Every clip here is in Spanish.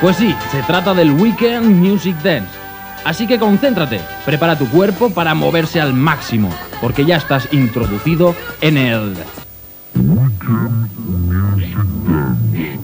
Pues sí, se trata del Weekend Music Dance. Así que concéntrate, prepara tu cuerpo para moverse al máximo, porque ya estás introducido en el Weekend Music Dance.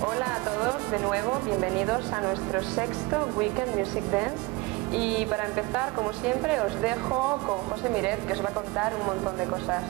Hola a todos de nuevo, bienvenidos a nuestro sexto Weekend Music Dance. Y para empezar, como siempre, os dejo con José Miret, que os va a contar un montón de cosas.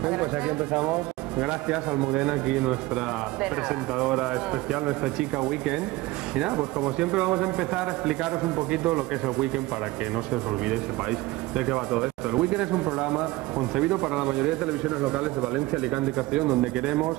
Pues aquí empezamos. Gracias, Almudena, aquí nuestra presentadora especial, nuestra chica Weekend. Y nada, pues como siempre vamos a empezar a explicaros un poquito lo que es el Weekend para que no se os olvide y sepáis de qué va todo esto. El Weekend es un programa concebido para la mayoría de televisiones locales de Valencia, Alicante y Castellón, donde queremos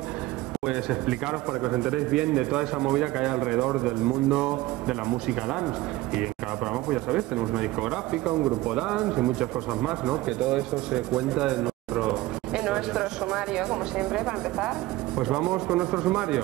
pues explicaros para que os enteréis bien de toda esa movida que hay alrededor del mundo de la música dance. Y en cada programa, pues ya sabéis, tenemos una discográfica, un grupo dance y muchas cosas más, ¿no? Que todo eso se cuenta en nuestro... En nuestro sumario, como siempre, para empezar. Pues vamos con nuestro sumario.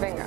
Venga.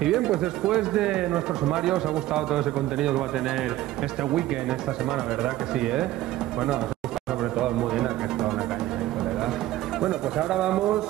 Y bien, pues después de nuestro sumario, os ha gustado todo ese contenido que va a tener este weekend, esta semana, ¿verdad que sí, eh? Bueno, ha sobre todo Almudena, que está una caña ahí, colega. Bueno, pues ahora vamos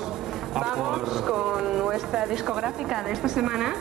a Vamos con nuestra discográfica de esta semana,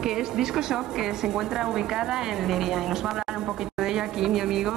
que es Disco Shop, que se encuentra ubicada en Liria. Y nos va a hablar un poquito de ella aquí mi amigo.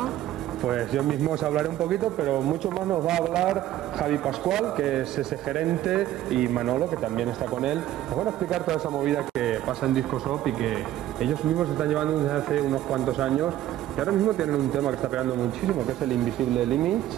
Pues yo mismo os hablaré un poquito, pero mucho más nos va a hablar Javi Pascual, que es ese gerente, y Manolo, que también está con él. Os van a explicar toda esa movida que pasa en Disco Shop y que ellos mismos están llevando desde hace unos cuantos años, que ahora mismo tienen un tema que está pegando muchísimo, que es el Invisible Limits.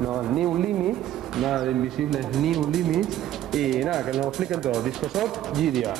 No, New Limits, nada de invisible, New Limits. Y nada, que nos lo expliquen todo. Disco Shop, Gidia.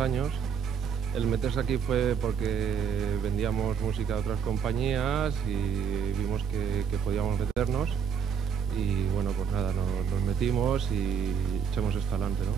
Años. El meterse aquí fue porque vendíamos música a otras compañías y vimos que, podíamos meternos. Y bueno, pues nada, nos, metimos y echamos esto adelante, ¿no?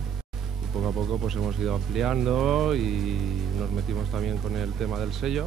Y poco a poco pues hemos ido ampliando y nos metimos también con el tema del sello.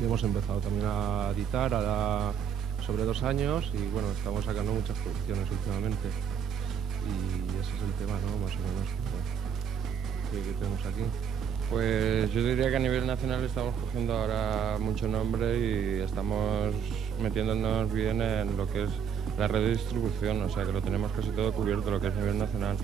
y hemos empezado también a editar ahora sobre dos años y bueno, estamos sacando muchas producciones últimamente y ese es el tema, ¿no? Más o menos que, tenemos aquí. Pues yo diría que a nivel nacional estamos cogiendo ahora mucho nombre y estamos metiéndonos bien en lo que es la red de distribución, o sea que lo tenemos casi todo cubierto, lo que es a nivel nacional.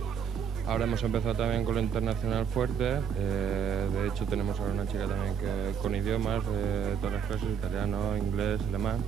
Ahora hemos empezado también con lo internacional fuerte, eh, de hecho tenemos ahora una chica también que con idiomas, de todas las clases, italiano, inglés, alemán,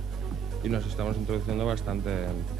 y nos estamos introduciendo bastante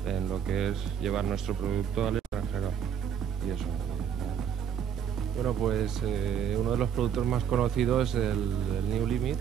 en lo que es llevar nuestro producto al extranjero. Y eso. Bueno, pues eh, uno de los productos más conocidos es el, New Limit,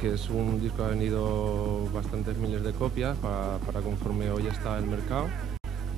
que es un disco que ha vendido bastantes miles de copias para, conforme hoy está el mercado.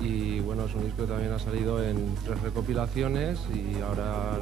Y bueno, es un disco que también ha salido en tres recopilaciones y ahora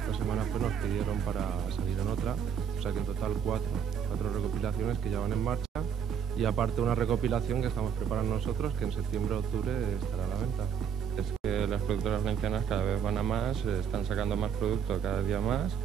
esta semana pues, nos pidieron para salir en otra. O sea que en total cuatro, cuatro recopilaciones que ya van en marcha. Y aparte una recopilación que estamos preparando nosotros que en septiembre o octubre estará a la venta. Es que las productoras valencianas cada vez van a más, están sacando más producto cada día más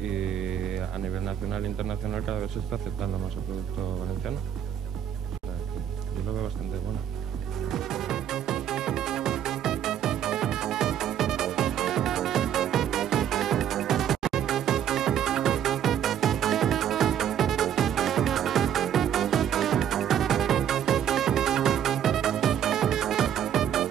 y a nivel nacional e internacional cada vez se está aceptando más el producto valenciano.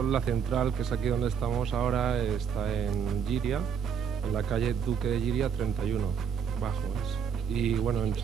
Eh, la central, que es aquí donde estamos ahora, está en Giria, en la calle Duque de Giria 31, bajo es. Y bueno, en,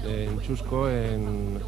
Chusco, en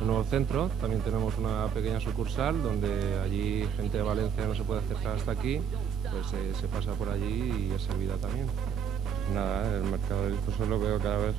el nuevo centro, también tenemos una pequeña sucursal donde allí gente de Valencia no se puede acercar hasta aquí, pues eh, se pasa por allí y es servida también. Nada, el mercado de discos lo veo cada vez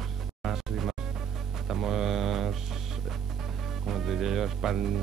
más y más. Estamos, como te diría yo, expan-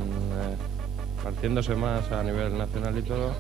partiéndose más a nivel nacional y todo,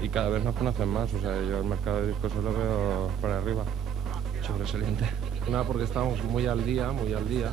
y cada vez nos conocen más. O sea, yo el mercado de discos lo veo por arriba, sobresaliente. Una porque estamos muy al día, muy al día.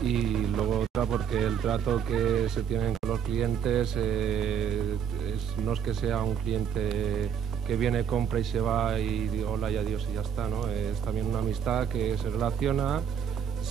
Y luego otra porque el trato que se tienen con los clientes eh, es- no es que sea un cliente que viene, compra y se va y digo hola y adiós y ya está, ¿no? Es también una amistad que se relaciona,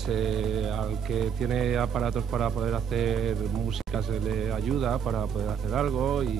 se- al que tiene aparatos para poder hacer música se le ayuda para poder hacer algo y,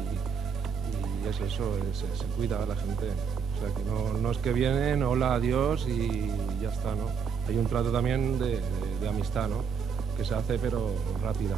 es eso, es- se, cuida a la gente. O sea que no, no es que vienen, hola, adiós y ya está, ¿no? Hay un trato también de, de- amistad, ¿no? Que se hace pero rápida.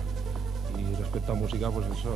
Y respecto a música, pues eso,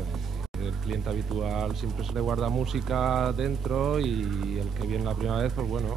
eh, el cliente habitual siempre se le guarda música dentro y el que viene la primera vez, pues bueno, eh,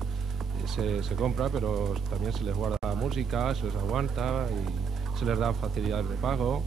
se, compra, pero también se les guarda música, se les aguanta y se les da facilidades de pago.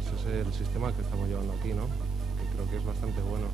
Ese es el sistema que estamos llevando aquí, ¿no? Que creo que es bastante bueno.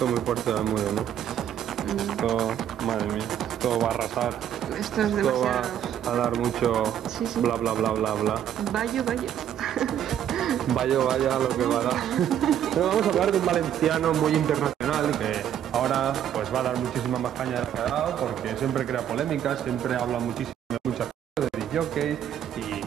Esto es muy fuerte de mudo, ¿no? Esto, madre mía, esto va a arrasar. Esto es Esto demasiado. va a dar mucho Sí, sí. bla bla bla bla bla. Bayo, bayo. Vaya, vaya lo que va a dar. Pero vamos a hablar de un valenciano muy internacional que ahora pues va a dar muchísima más caña de porque siempre crea polémicas, siempre habla muchísimo de muchas cosas de jockey y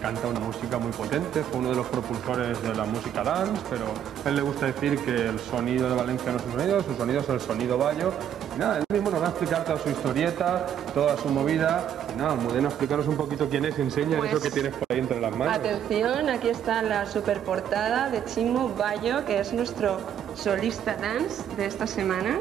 canta una música muy potente, fue uno de los propulsores de la música dance, pero a él le gusta decir que el sonido de Valencia no es su sonido, su sonido es el sonido bayo. Y nada, él mismo nos va a explicar toda su historieta, toda su movida. Y nada, Almudena, explícanos un poquito quién es, enseña Pues- eso que tienes por ahí entre las manos. Atención, aquí está la superportada de Chimo Bayo, que es nuestro solista dance de esta semana.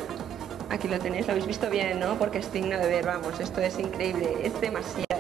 Aquí lo tenéis, lo habéis visto bien, ¿no? Porque es digno de ver, vamos, esto es increíble, es demasiado.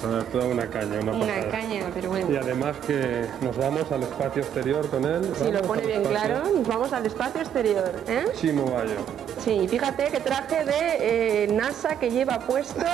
Toda- una caña, una Una caña, pero Y bueno. además que nos vamos al espacio exterior con él. Si lo pone bien espacio. claro, nos vamos al espacio exterior, ¿eh? Chimo Bayo. Sí, fíjate que traje de eh, NASA que lleva puesto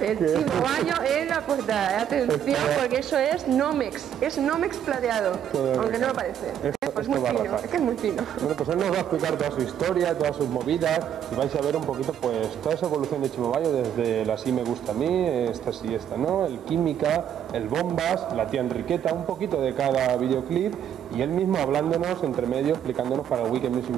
el Chimo Bayo en la portada. Atención, porque eso es Nomex, es Nomex plateado, Todo aunque bien. no lo parece. Esto, Pues esto muy fino, es que es muy fino. Bueno, pues él nos va a explicar toda su historia, todas sus movidas y vais a ver un poquito pues toda esa evolución de Chimo Bayo desde la sí me gusta a mí, esta sí, esta no, el química, el bombas, la tía Enriqueta, un poquito de cada videoclip y él mismo hablándonos entre medio, explicándonos para el Weekend Music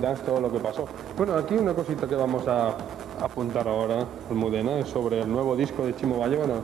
Dance todo lo que pasó. Bueno, aquí una cosita que vamos a apuntar ahora, Almudena, es sobre el nuevo disco de Chimo Bayo. Bueno,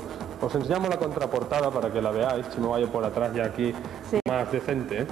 os enseñamos la contraportada para que la veáis, Chimo Bayo por atrás ya aquí Sí. más decente, ¿eh?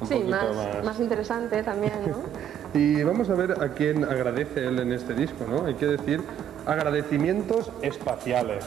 un Sí, más, más interesante también, ¿no? y vamos a ver a quién agradece él en este disco, ¿no? Hay que decir agradecimientos espaciales.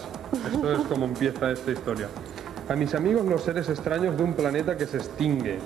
Esto es como empieza esta historia. A mis amigos los seres extraños de un planeta que se extingue.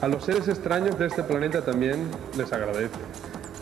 A los seres extraños de este planeta también les agradece.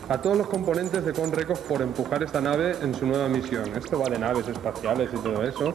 A todos los componentes de Con Records por empujar esta nave en su nueva misión. Esto va de naves espaciales y todo eso.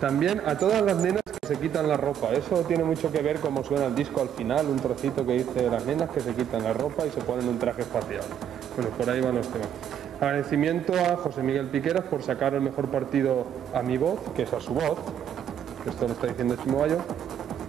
También a todas las nenas que se quitan la ropa. Eso tiene mucho que ver cómo suena el disco al final, un trocito que dice las nenas que se quitan la ropa y se ponen un traje espacial. Bueno, por ahí van los temas. Agradecimiento a José Miguel Piqueras por sacar el mejor partido a mi voz, que es a su voz, que esto lo está diciendo Chimo Bayo.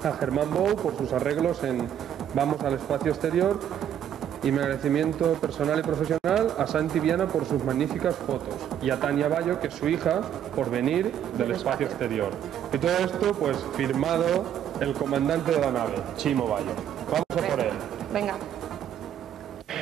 A Germán Bou por sus arreglos en Vamos al espacio exterior. Y mi agradecimiento personal y profesional a Santi Viana por sus magníficas fotos y a Tania Bayo, que es su hija, por venir del espacio exterior. Y todo esto, pues, firmado el comandante de la nave, Chimo Bayo. Vamos a por él. Venga.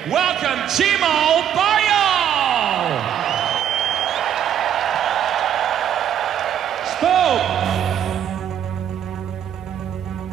Welcome, Chimo Bayo!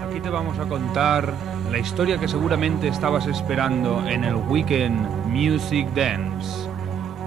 Aquí te vamos a contar la historia que seguramente estabas esperando en el Weekend Music Dance.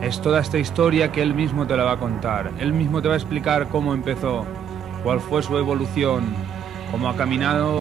Es toda esta historia que él mismo te la va a contar. Él mismo te va a explicar cómo empezó, cuál fue su evolución, cómo ha caminado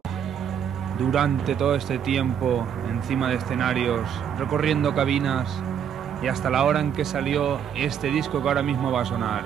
durante todo este tiempo encima de escenarios, recorriendo cabinas y hasta la hora en que salió este disco que ahora mismo va a sonar.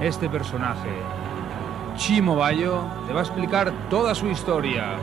Este personaje, Chimo Bayo, te va a explicar toda su historia.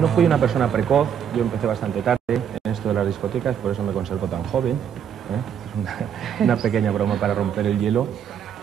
No fui una persona precoz, yo empecé bastante tarde en esto de las discotecas, por eso me conservo tan joven. ¿eh? Una pequeña broma para romper el hielo.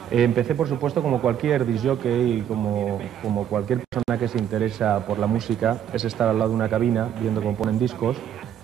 Eh, empecé, por supuesto, como cualquier disjockey y como, como cualquier persona que se interesa por la música, es estar al lado de una cabina viendo cómo ponen discos,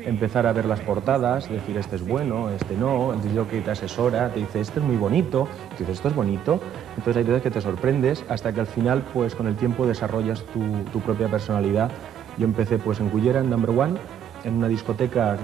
empezar a ver las portadas, decir este es bueno, este no, el disjockey te asesora, te dice este es muy bonito, tú dices esto es bonito, entonces hay veces que te sorprendes hasta que al final, pues con el tiempo desarrollas tu, propia personalidad. Yo empecé pues en Cullera, en Number One, en una discoteca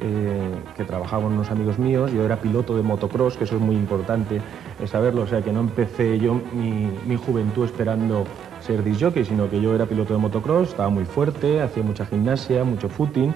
eh, que trabajaban unos amigos míos, yo era piloto de motocross, que eso es muy importante eh, saberlo, o sea que no empecé yo mi, mi juventud esperando ser disc jockey, sino que yo era piloto de motocross, estaba muy fuerte, hacía mucha gimnasia, mucho footing,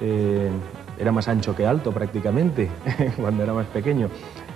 eh, era más ancho que alto prácticamente cuando era más pequeño.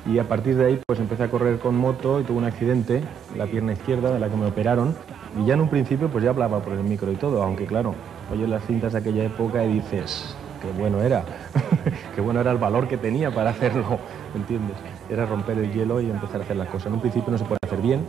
Y a partir de ahí pues empecé a correr con moto y tuve un accidente, la pierna izquierda de la que me operaron. Y ya en un principio pues ya hablaba por el micro y todo, aunque claro, oyes las cintas de aquella época y dices, qué bueno era, qué bueno era el valor que tenía para hacerlo, ¿entiendes? Era romper el hielo y empezar a hacer las cosas. En un principio no se puede hacer bien,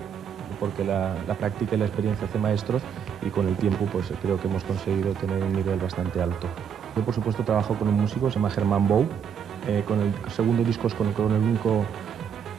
porque la, la práctica y la experiencia hace maestros y con el tiempo pues creo que hemos conseguido tener un nivel bastante alto. Yo por supuesto trabajo con un músico, se llama Germán Bou, eh, con el segundo disco es con, con el único,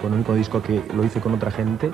con único disco que lo hice con otra gente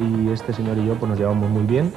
y este señor y yo pues nos llevamos muy bien,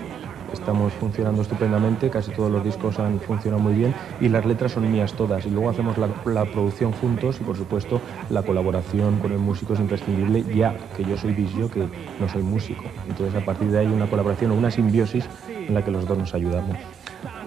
estamos funcionando estupendamente, casi todos los discos han funcionado muy bien y las letras son mías todas y luego hacemos la, producción juntos y por supuesto la colaboración con el músico es imprescindible ya que yo soy disc que no soy músico. Entonces a partir de ahí una colaboración o una simbiosis en la que los dos nos ayudamos.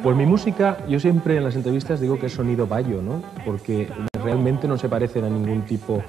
Pues mi música, yo siempre en las entrevistas digo que es sonido bayo, ¿no? Porque realmente no se parecen a ningún tipo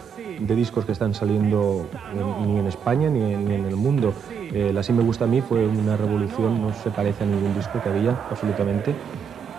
de discos que están saliendo en- ni en España ni en, el mundo. Eh, la Así me gusta a mí fue una revolución, no se parece a ningún disco que había, absolutamente.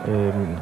Eh,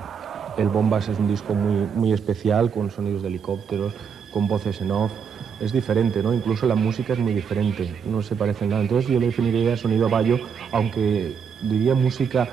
el Bombas es un disco muy, muy especial, con sonidos de helicópteros, con voces en off. Es diferente, ¿no? Incluso la música es muy diferente, no se parece en nada. Entonces yo le definiría sonido bayo, aunque diría música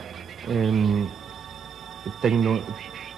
em, tecno,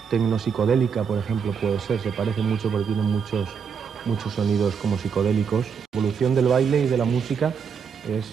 tecno-psicodélica, por ejemplo, puede ser. Se parece mucho porque tiene muchos, muchos sonidos como psicodélicos. La evolución del baile y de la música es,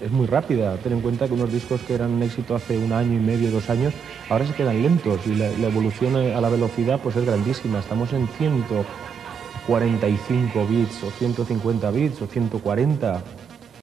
es muy rápida. Ten en cuenta que unos discos que eran un éxito hace un año y medio, dos años, ahora se quedan lentos y la, evolución a la velocidad pues es grandísima. Estamos en 145 bits o 150 bits o 140.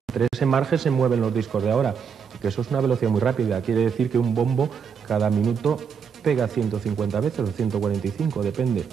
Entre ese margen se mueven los discos de ahora, que eso es una velocidad muy rápida. Quiere decir que un bombo cada minuto pega 150 veces o 145, depende.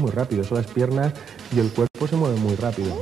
Muy rápido, son las piernas y el cuerpo se mueve muy rápido.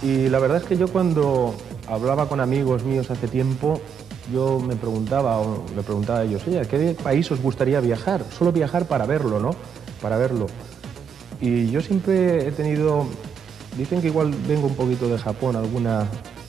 Y la verdad es que yo cuando hablaba con amigos míos hace tiempo, yo me preguntaba, o le preguntaba a ellos, oye, ¿a qué país os gustaría viajar? Solo viajar para verlo, ¿no? Para verlo. Y yo siempre he tenido, dicen que igual vengo un poquito de Japón, alguna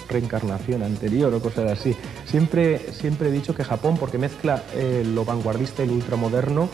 reencarnación anterior o cosas así. Siempre, siempre he dicho que Japón, porque mezcla eh, lo vanguardista y lo ultramoderno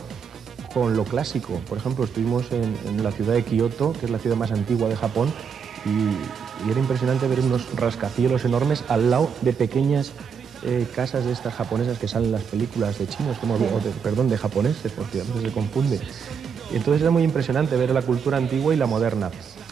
con lo clásico. Por ejemplo, estuvimos en, en la ciudad de Kioto, que es la ciudad más antigua de Japón, y, y era impresionante ver unos rascacielos enormes al lado de pequeñas eh, casas de estas japonesas que salen en las películas de chinos, como, o de- perdón, de japoneses, porque a veces se confunde. Entonces era muy impresionante ver la cultura antigua y la moderna.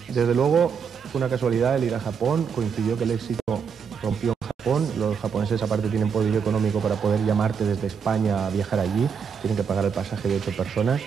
Desde luego, fue una casualidad el ir a Japón, coincidió que el éxito rompió en Japón, los japoneses aparte tienen poder económico para poder llamarte desde España a viajar allí, tienen que pagar el pasaje de ocho personas,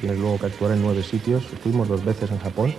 tienes luego que actuar en nueve sitios, estuvimos dos veces en Japón,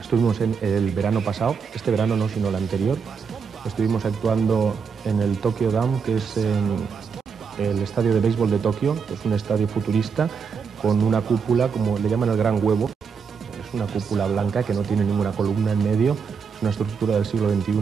estuvimos en el verano pasado, este verano no, sino el anterior, estuvimos actuando en el Tokyo Dome, que es el estadio de béisbol de Tokio, que es un estadio futurista con una cúpula, como le llaman el gran huevo, una cúpula blanca que no tiene ninguna columna en medio, es una estructura del siglo XXI.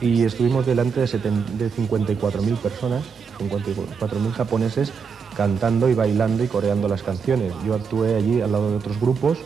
Y estuvimos delante de, de 54.000 personas, 54.000 japoneses, cantando y bailando y coreando las canciones. Yo actué allí al lado de otros grupos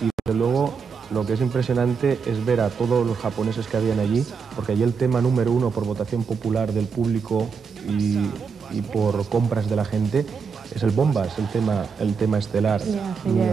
y desde luego lo que es impresionante es ver a todos los japoneses que habían allí, porque allí el tema número uno por votación popular del público y por compras de la gente es el bomba, es el tema, el tema estelar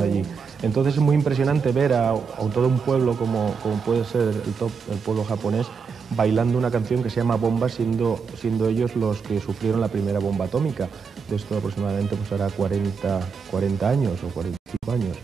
allí. Entonces es muy impresionante ver a, a todo un pueblo como, como puede ser el, top, el pueblo japonés bailando una canción que se llama Bomba, siendo, siendo ellos los que sufrieron la primera bomba atómica. De esto aproximadamente pues hará 40, 40 años o 45 años.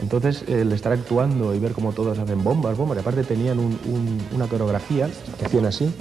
Entonces, el estar actuando y ver cómo todos hacen bombas, bombas, y aparte tenían un- un- una coreografía que hacían así.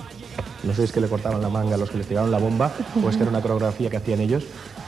No sé si es que le cortaban la manga a los que les tiraban la bomba o es que era una coreografía que hacían ellos.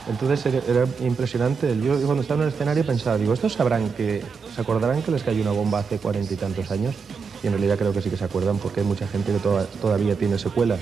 Entonces era, era impresionante. Yo cuando estaba en el escenario pensaba, digo, ¿estos sabrán que, se acordarán que les cayó una bomba hace cuarenta y tantos años? Y en realidad creo que sí que se acuerdan porque hay mucha gente que toda- todavía tiene secuelas.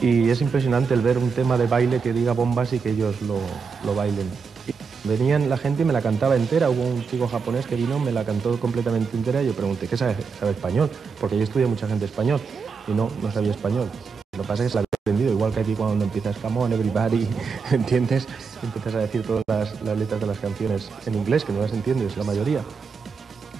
Y es impresionante el ver un tema de baile que diga bombas y que ellos lo, lo bailen. Venían la gente y me la cantaba entera. Hubo un chico japonés que vino, me la cantó completamente entera y yo pregunté, ¿qué sabe, sabe español? Porque yo estudia mucha gente español y no, no sabía español. Lo que pasa es que se la había aprendido, igual que aquí cuando empiezas come on everybody, ¿entiendes? Empiezas a decir todas las, letras de las canciones en inglés, que no las entiendes, la mayoría.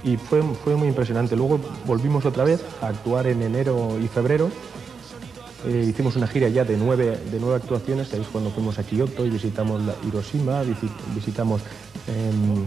Y fue, fue muy impresionante. Luego volvimos otra vez a actuar en enero y febrero. Eh, hicimos una gira ya de nueve, de nueve actuaciones, ahí es cuando fuimos a Kioto y visitamos Hiroshima, visi- visitamos em,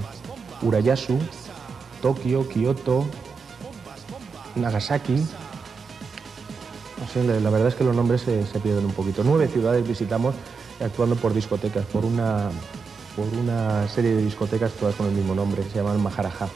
Urayasu Tokio, Kioto, Nagasaki. La, verdad es que los nombres se, pierden un poquito. Nueve ciudades visitamos actuando por discotecas, por una, por una serie de discotecas todas con el mismo nombre, que se llaman Maharaja.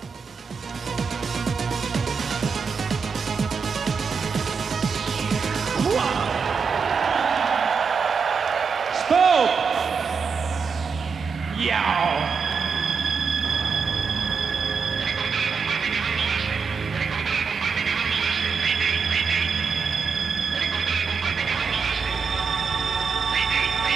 Stop!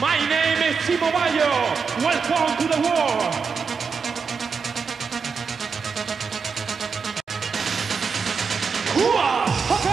My name is Timo Bayo. Welcome to the war. ¡Ua! ¡Ok!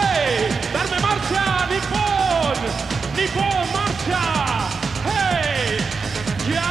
¡Darme marcha! ¡Nippon! ¡Nippon, marcha! ¡Hey! ¡Ya!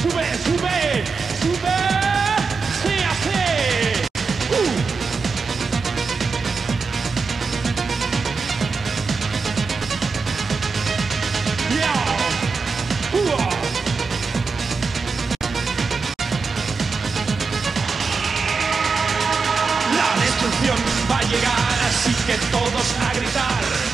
¡Sube, sube! ¡Sube!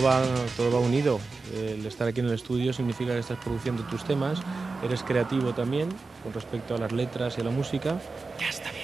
Todo va, todo va unido. El estar aquí en el estudio significa que estás produciendo tus temas, eres creativo también con respecto a las letras y a la música.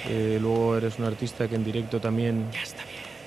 Eh, luego eres un artista que en directo también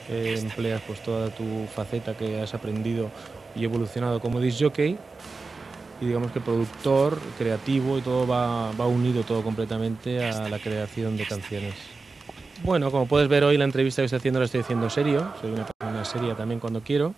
eh, empleas pues, toda tu faceta que has aprendido y evolucionado como disc jockey. Y digamos que productor, creativo y todo va, va unido todo completamente a la creación de canciones. Bueno, como puedes ver hoy la entrevista que estoy haciendo la estoy haciendo serio. Soy una persona seria también cuando quiero.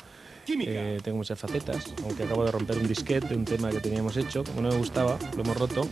Eh, tengo muchas facetas, aunque acabo de romper un disquete de un tema que teníamos hecho, como no me gustaba, lo hemos roto,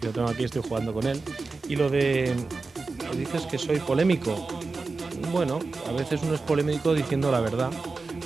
y lo tengo aquí, estoy jugando con él. Y lo de, dices que soy polémico, bueno, a veces uno es polémico diciendo la verdad.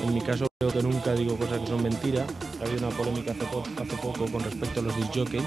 En mi caso creo que nunca digo cosas que son mentiras. Había una polémica hace, po- hace poco con respecto a los disc jockeys,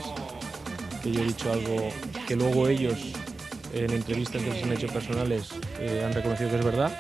que yo he dicho algo que luego ellos en entrevistas que les han hecho personales eh, han reconocido que es verdad.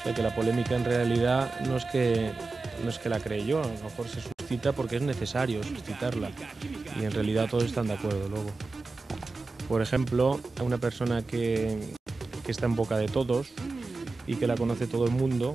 O sea que la polémica en realidad no es que, no es que la cree yo, a lo mejor se suscita porque es necesario suscitarla. Y en realidad todos están de acuerdo luego. Por ejemplo, a una persona que, que está en boca de todos y que la conoce todo el mundo,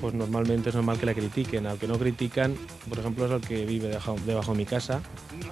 pues normalmente es normal que la critiquen. Al que no critican, por ejemplo, es al que vive debajo, debajo de mi casa,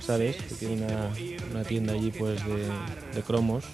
¿sabes? Que tiene una, una tienda allí pues de, de cromos.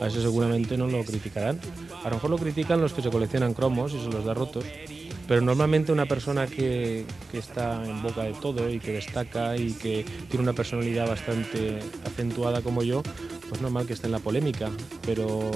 A ese seguramente no lo criticarán. A lo mejor lo critican los que se coleccionan cromos y se los da rotos. Pero normalmente una persona que, que está en boca de todo y que destaca y que tiene una personalidad bastante acentuada como yo, pues normal que esté en la polémica. Pero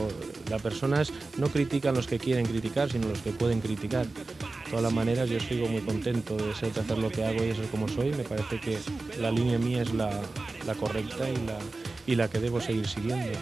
las personas no critican los que quieren criticar, sino los que pueden criticar. De todas las maneras, yo sigo muy contento de ser, de hacer lo que hago y de ser como soy. Me parece que la línea mía es la, correcta y la, y la que debo seguir siguiendo.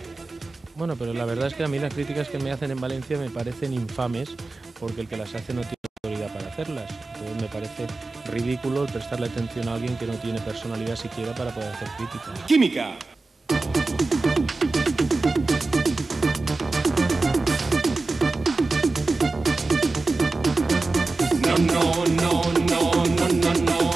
Bueno, pero la verdad es que a mí las críticas que me hacen en Valencia me parecen infames porque el que las hace no tiene autoridad para hacerlas. Entonces me parece ridículo prestarle atención a alguien que no tiene personalidad siquiera para poder hacer críticas. Química.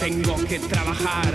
Tengo que trabajar.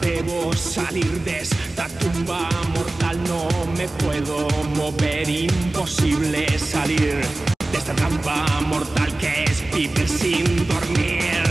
Debo salir de esta tumba mortal, no me puedo mover, imposible salir de esta trampa mortal que es vivir sin dormir.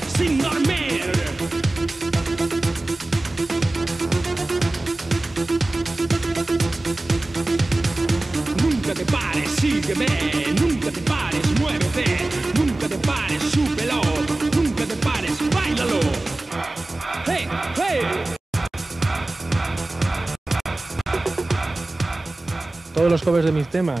De mis temas,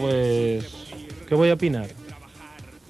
pues, ¿qué voy a opinar?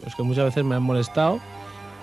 Pues que muchas veces me han molestado,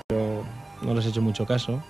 pero no les he hecho mucho caso.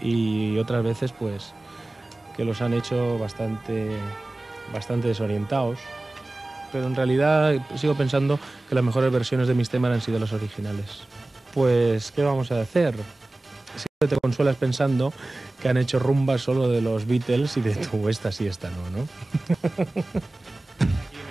Y otras veces, pues, que los han hecho bastante, bastante desorientados. Pero en realidad sigo pensando que las mejores versiones de mis temas han sido las originales. Pues, ¿qué vamos a hacer? Siempre te consuelas pensando que han hecho rumbas solo de los Beatles y de tú esta sí, esta no, ¿no?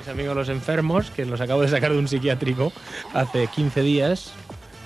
mis amigos los enfermos, que los acabo de sacar de un psiquiátrico hace 15 días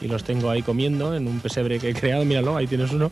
y los tengo ahí comiendo en un pesebre que he creado, míralo, ahí tienes uno,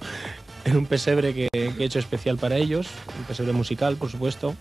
en un pesebre que, que he hecho especial para ellos, un pesebre musical, por supuesto.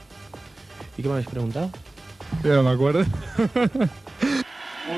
¿Y qué me habéis preguntado? Ya no me acuerdo. Os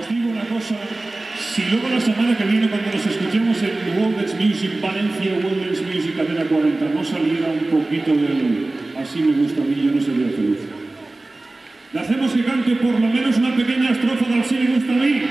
digo una cosa, si luego la semana que viene cuando nos escuchemos en Wonders Music Valencia, Wonders Music Cadena 40, no saliera un poquito del así me gusta a mí, yo no sería feliz. Le hacemos que cante por lo menos una pequeña estrofa del gusta a mí,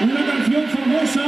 una canción famosa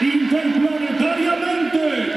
interplanetariamente.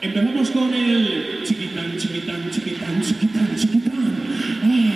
Empezamos con el chiquitán, chiquitán, chiquitán, chiquitán, chiquitán. Ah.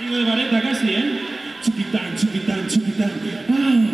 Digo de vareta casi, ¿eh? Chiquitán, chiquitán, chiquitán. Ah.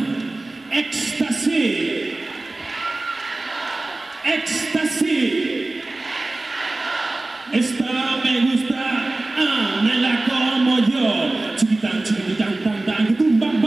Éxtasis. Éxtasis. Esta me gusta, ah, me la como yo. Chiquitán, chiquitán, tan, tan, que tum, bam.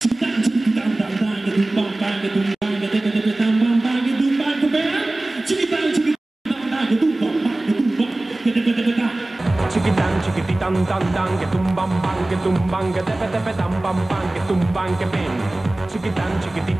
Chiquitán, chiquitán, tan, tan, que tum, bam, bam, que tum, bam, que te, tum, bam, que vean. Chiquitán, chiquitán, tan, tan, que tum, bam, bam, que tum, bam,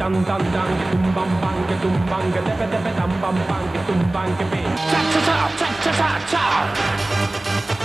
dang dang dang dum bam bang ke dum bang ke tepe tepe dam bam bang ke dum bang ke pe cha cha cha cha cha cha cha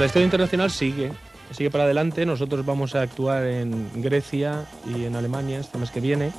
La historia internacional sigue, sigue para adelante. Nosotros vamos a actuar en Grecia y en Alemania este mes que viene.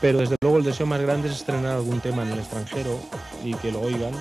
Pero desde luego el deseo más grande es estrenar algún tema en el extranjero y que lo oigan.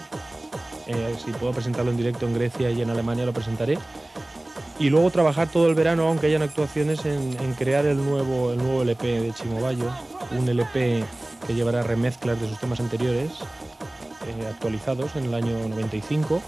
Eh, si puedo presentarlo en directo en Grecia y en Alemania lo presentaré. Y luego trabajar todo el verano, aunque hayan actuaciones, en, crear el nuevo, el nuevo LP de Chimo Bayo. Un LP que llevará remezclas de sus temas anteriores, eh, actualizados en el año 95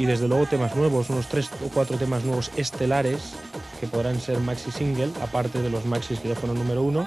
y desde luego temas nuevos, unos tres o cuatro temas nuevos estelares que podrán ser maxi single, aparte de los maxis que ya fueron número uno,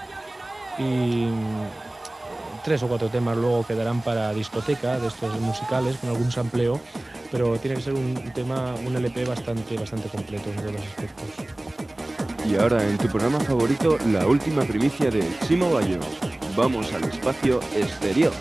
y mm, tres o cuatro temas luego quedarán para discoteca de estos musicales con algún sampleo, pero tiene que ser un tema, un LP bastante, bastante completo en todos los aspectos. Y ahora en tu programa favorito, la última primicia de Chimo Bayo. Vamos al espacio exterior.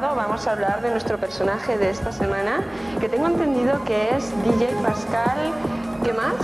Vamos a hablar de nuestro personaje de esta semana, que tengo entendido que es DJ Pascal. ¿Qué más?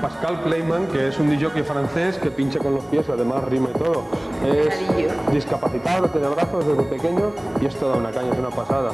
Pascal Playman, que es un DJ francés que pincha con los pies además rima y todo. Es discapacitado, tiene brazos desde pequeño y es toda una caña, es una pasada.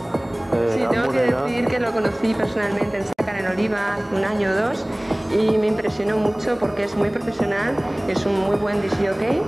Eh, Sí, tengo que decir que lo conocí personalmente en Sacan en Oliva hace un año o dos y me impresionó mucho porque es muy profesional, es un muy buen jockey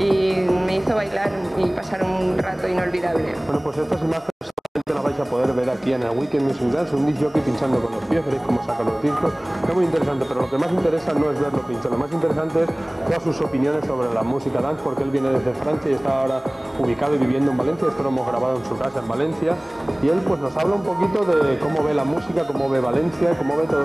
y me hizo bailar y pasar un rato inolvidable. Bueno, pues estas imágenes solamente las vais a poder ver aquí en el Weekend Music Dance, un disc jockey pinchando con los pies, veréis cómo saca los discos. Es muy interesante, pero lo que más interesa no es verlo pinchar, lo más interesante es todas sus opiniones sobre la música dance, porque él viene desde Francia y está ahora ubicado y viviendo en Valencia, esto lo hemos grabado en su casa en Valencia, y él pues nos habla un poquito de cómo ve la música, cómo ve Valencia, cómo ve todo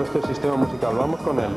este sistema musical. Vamos con él.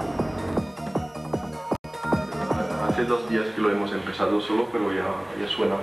Hace dos días que lo hemos empezado solo, pero ya, ya suena.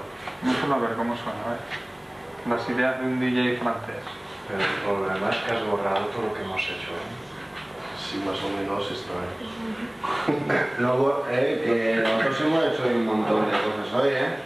Vamos a ver cómo suena, a ver. Las ideas de un DJ francés. Pero el problema es que has borrado todo lo que hemos hecho. Sí, más o menos está Luego, eh, que nosotros hemos hecho un montón de cosas hoy, ¿eh?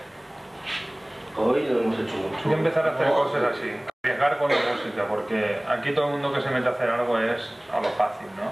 Hoy lo hemos hecho mucho. Voy a empezar a hacer cosas así, arriesgar con la música, porque aquí todo el mundo que se mete a hacer algo es a lo fácil, ¿no?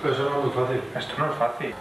Pero eso no es muy fácil. Esto no es fácil.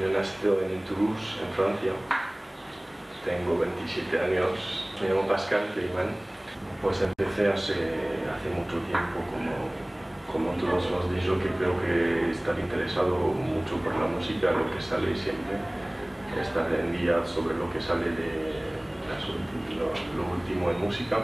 Yo he nacido en Toulouse, en Francia. Tengo 27 años. Me llamo Pascal Clayman. Pues empecé hace, hace mucho tiempo como, como todos los DJs que creo que estar interesado mucho por la música, lo que sale siempre. Estar en día sobre lo que sale de lo, lo último en música.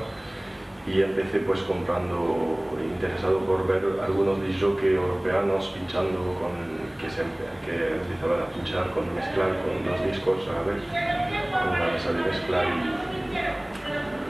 Y empecé pues comprando, interesado por ver algunos DJs europeanos pinchando con, que, se, que empezaban a pinchar con mezclar con los discos a ver, con una mesa de mezcla y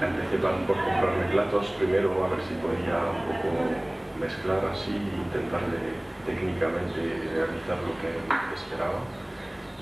empecé por comprarme platos primero a ver si podía un poco mezclar así e intentar de- técnicamente realizar lo que esperaba.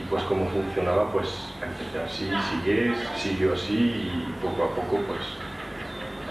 Y pues como funcionaba, pues empecé así, sigue, siguió así y poco a poco pues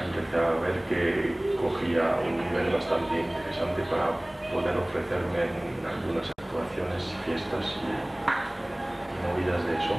empecé a ver que cogía un nivel bastante interesante para poder ofrecerme en algunas actuaciones, fiestas y, y movidas de eso.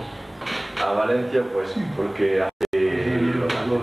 A Valencia, pues porque hace,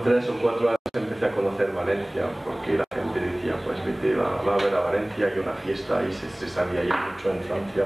tres o cuatro años empecé a conocer Valencia, porque la gente decía, pues vete, va, va a ver a Valencia, hay una fiesta y se, se sabía ya mucho en Francia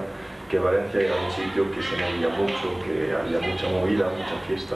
que Valencia era un sitio que se movía mucho, que había mucha movida, mucha fiesta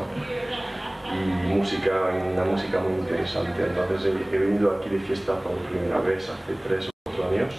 y música, una música muy interesante. Entonces he, he venido aquí de fiesta por primera vez hace tres o cuatro años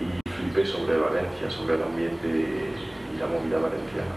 y flipé sobre Valencia, sobre el ambiente y la movida valenciana.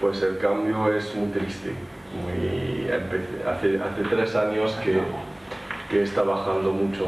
Pues el cambio es muy triste. Muy, hace, hace tres años que, que está bajando mucho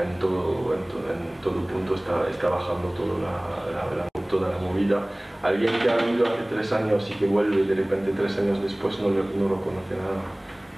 en todo, en to- en todo punto, está, está bajando toda la, la- la- toda la movida. Alguien que ha vivido hace tres años y que vuelve de repente tres años después no, no lo conoce nada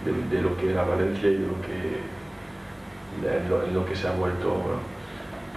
de, de lo que era Valencia y de lo que, de lo, lo que se ha vuelto ahora.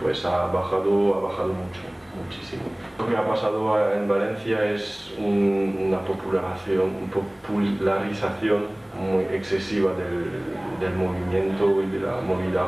Pues ha bajado, ha bajado mucho, muchísimo. Lo que ha pasado en Valencia es un- una popularización, popularización muy excesiva del, del movimiento y de la movida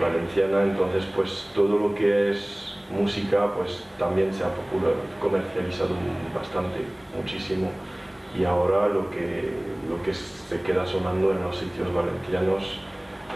valenciana, entonces pues todo lo que es música pues también se ha popular, comercializado bastante, muchísimo y ahora lo que, lo que se queda sonando en los sitios valencianos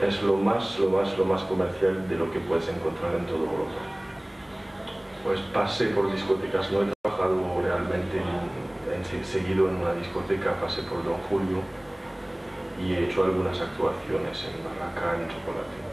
es lo más, lo más, lo más comercial de lo que puedes encontrar en toda Europa. Pues pasé por discotecas, no he trabajado realmente en- en se- seguido en una discoteca, pasé por Don Julio y he hecho algunas actuaciones en Barraca, en Chocolate.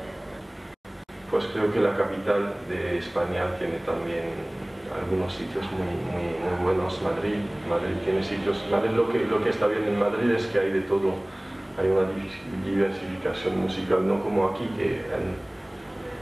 Pues creo que la capital de España tiene también algunos sitios muy, muy, muy buenos. Madrid, Madrid tiene sitios. Madrid lo que, lo que está bien en Madrid es que hay de todo. Hay una div- diversificación musical, no como aquí, que en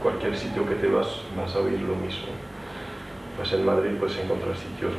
cualquier sitio que te vas vas a oír lo mismo. Pues en Madrid puedes encontrar sitios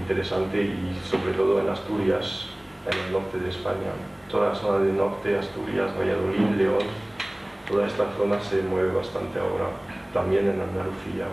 interesantes y sobre todo en Asturias, en el norte de España. Toda la zona del norte, Asturias, Valladolid, León, toda esta zona se mueve bastante ahora, también en Andalucía.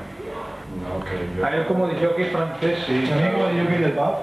A él como DJ francés, sí. A mí como DJ del pub.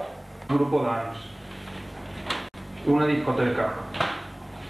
Grupo dance. Una discoteca.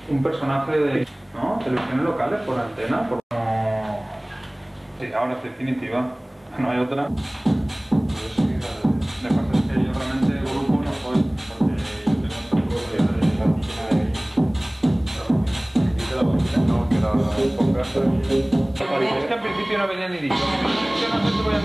Un personaje de... ¿No? Televisiones locales por antena, por... Sí, ahora es definitiva. No hay otra. Es que al principio no venía ni dicho. Yo no sé si voy a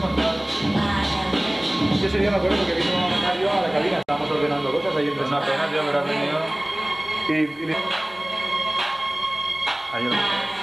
día me acuerdo que vino Mario a la cabina, estábamos ordenando cosas ahí entre una pena, yo habrá venido. Y, y... Ahí lo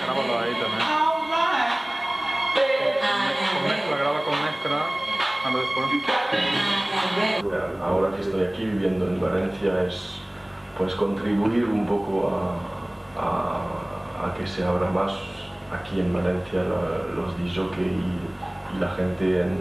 grabalo ahí también. Con graba con mezcla. Cuando. Ahora que estoy aquí viviendo en Valencia es pues contribuir un poco a, a- a que se abra más aquí en Valencia la- los DJ y, la gente en,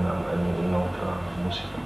una, otra música.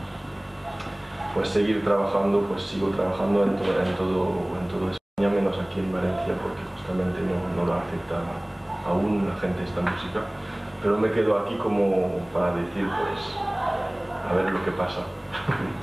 Pues seguir trabajando, pues sigo trabajando en, to- en todo, en todo España, menos aquí en Valencia, porque justamente no, no lo acepta aún la gente esta música. Pero me quedo aquí como para decir, pues, a ver lo que pasa.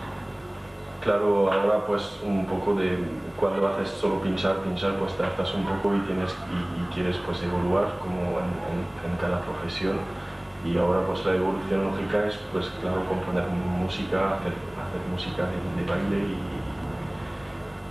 claro, ahora pues un poco de cuando haces solo pinchar, pinchar, pues te hartas un poco y tienes y, quieres pues evoluar como en, en- en cada profesión. Y ahora pues la evolución lógica es pues claro componer música, hacer, hacer música de, baile y,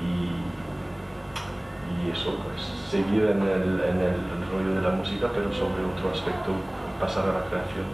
y- eso pues seguir en el, en el rollo de la música pero sobre otro aspecto, pasar a la creación.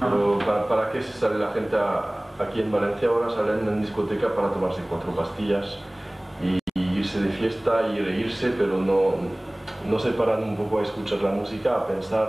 Pero para, ¿para qué sale la gente aquí en Valencia ahora? Salen en discoteca para tomarse cuatro pastillas irse de fiesta y reírse, pero no, no se paran un poco a escuchar la música, a pensar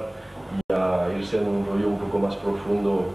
y a irse en un rollo un poco más profundo.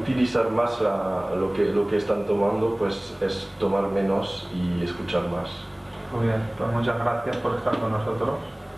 Utilizar más la- lo, que, lo que están tomando, pues es tomar menos y escuchar más. Muy bien, pues muchas gracias por estar con nosotros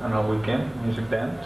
en el weekend Music Dance.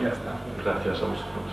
Y ya está. Gracias a vosotros.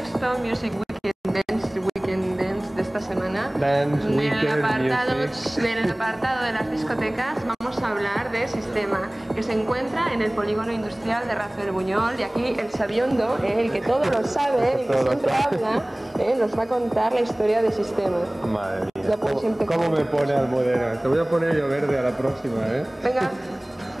Music Weekend Dance, Weekend Dance de esta semana, Dance, en, el apartado, music. en el apartado de las discotecas, vamos a hablar de Sistema, que se encuentra en el polígono industrial de Rafael Buñol. Y aquí el sabiondo, eh, el que todo lo sabe, el que siempre habla, eh, nos va a contar la historia de Sistema. Madre mía. Ya ¿Cómo, cómo me pone Almudena? Te voy a poner yo verde a la próxima, ¿eh? Venga.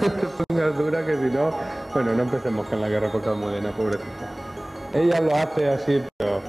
Te pongas dura que si no... Bueno, no empecemos con la guerra contra Almudena, pobrecita. Ella lo hace así, pero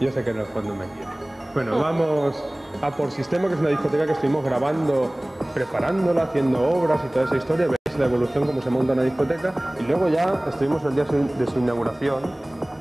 yo sé que en el fondo me quiere. Bueno, vamos a Por Sistema, que es una discoteca que estuvimos grabando, preparándola, haciendo obras y toda esa historia. Veis la evolución, cómo se monta una discoteca. Y luego ya estuvimos el día de su inauguración,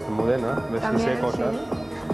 en Modena, También, cosas.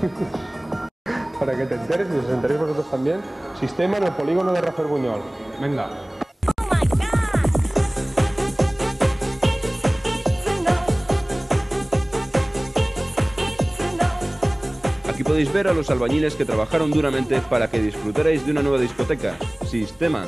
Para que te enteres y os enteréis vosotros también. Sistema en el polígono de Rafael Buñol. Venga. Podéis ver a los albañiles que trabajaron duramente para que disfrutarais de una nueva discoteca, Sistema.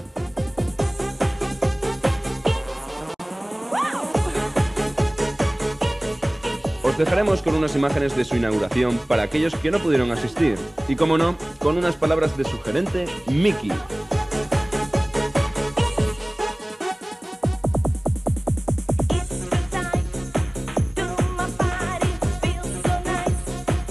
Os dejaremos con unas imágenes de su inauguración para aquellos que no pudieron asistir. Y como no, con unas palabras de su gerente, Mickey.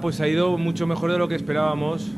Pues ha ido mucho mejor de lo que esperábamos.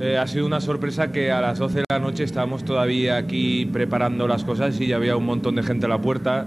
Eh, ha sido una sorpresa que a las 12 de la noche estábamos todavía aquí preparando las cosas y ya había un montón de gente a la puerta,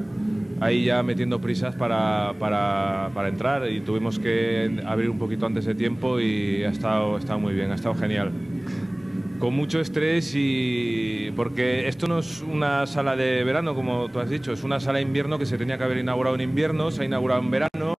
ahí ya metiendo prisas para, para- entrar y tuvimos que abrir un poquito antes de tiempo y ha estado, ha estado muy bien, ha estado genial. Con mucho estrés y porque esto no es una sala de verano, como tú has dicho, es una sala de invierno que se tenía que haber inaugurado en invierno, se ha inaugurado en verano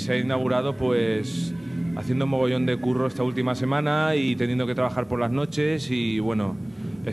se ha inaugurado pues haciendo un mogollón de curro esta última semana y teniendo que trabajar por las noches y bueno,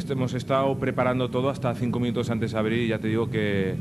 hemos estado preparando todo hasta cinco minutos antes de abrir y ya te digo que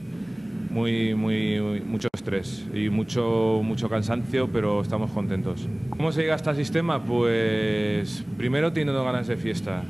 muy, muy, muy- mucho estrés y mucho, mucho cansancio, pero estamos contentos. ¿Cómo se llega a este sistema? Pues primero teniendo ganas de fiesta.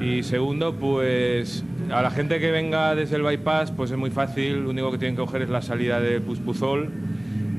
Y segundo, pues a la gente que venga desde el bypass, pues es muy fácil, lo único que tienen que coger es la salida de Puspuzol,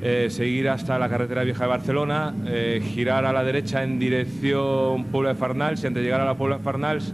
eh, seguir hasta la carretera vieja de Barcelona, eh, girar a la derecha en dirección Puebla de Farnals y antes de llegar a la Puebla de Farnals,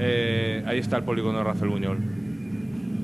eh, ahí está el polígono de Rafael Buñol.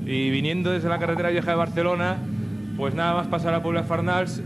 Y viniendo desde la carretera vieja de Barcelona, pues nada más pasar a Puebla de Farnals,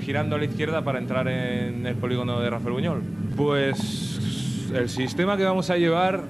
girando a la izquierda para entrar en el polígono de Rafael Buñol. Pues el sistema que vamos a llevar,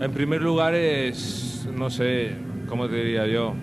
en primer lugar, es, no sé, ¿cómo te diría yo?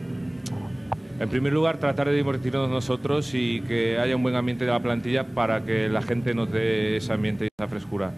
En primer lugar, tratar de divertirnos nosotros y que haya un buen ambiente de la plantilla para que la gente nos dé ese ambiente y esa frescura.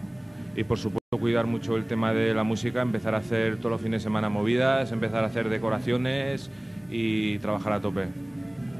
Y por supuesto, cuidar mucho el tema de la música, empezar a hacer todos los fines de semana movidas, empezar a hacer decoraciones y trabajar a tope.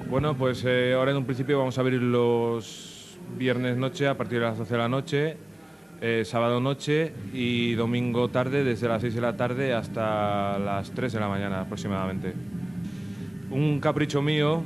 Bueno, pues eh, ahora en un principio vamos a abrir los viernes noche a partir de las 12 de la noche, eh, sábado noche y domingo tarde desde las 6 de la tarde hasta las 3 de la mañana aproximadamente. Un capricho mío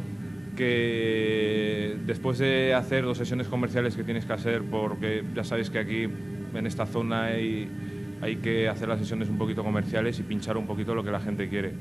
que después de hacer dos sesiones comerciales que tienes que hacer, porque ya sabes que aquí en esta zona hay, hay que hacer las sesiones un poquito comerciales y pinchar un poquito lo que la gente quiere.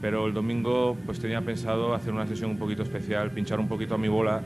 Pero el domingo pues tenía pensado hacer una sesión un poquito especial, pinchar un poquito a mi bola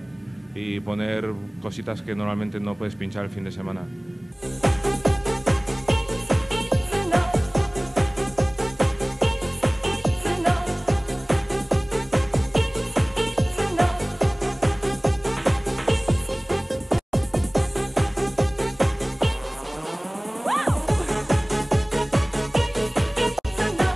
y poner cositas que normalmente no puedes pinchar el fin de semana.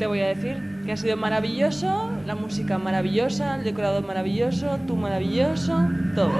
Te voy a decir? Que ha sido maravilloso, la música maravillosa, el decorador maravilloso, tú maravilloso, todo.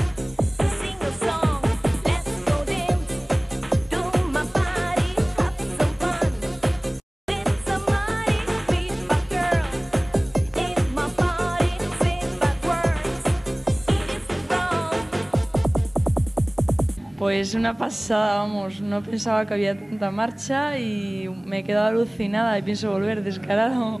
Pues una pasada, vamos, no pensaba que había tanta marcha y me he quedado alucinada y pienso volver descarado.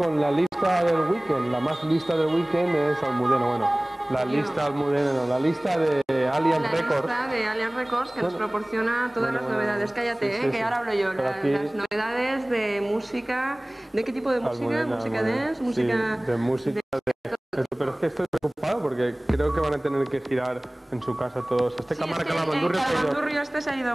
Con la lista del weekend. La más lista del weekend es Almudena. Bueno, la lista Almudena, no, la lista de La Records. lista de Allianz Records que nos proporciona todas Bueno, las bueno, novedades. Cállate, sí, eh, sí, que sí. ahora hablo yo. La- aquí- Las novedades de música. ¿De qué tipo de música? Almudena, música dance, Sí, música. de música. de- Pero es que estoy preocupado porque creo que van a tener que girar en su casa todos. Este cámara El calamandurrio se ha ido- calamandurrio este se ha ido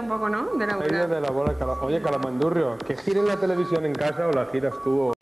un poco, ¿no? De la bola. de la bola. Oye, calamandurrio, que giren la televisión en casa o la giras tú o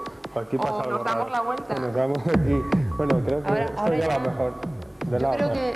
aquí pasa O algo nos damos raro. la vuelta. O nos damos aquí. Bueno, creo que Ahora- esto ahora ya va mejor. De Yo lado. creo que,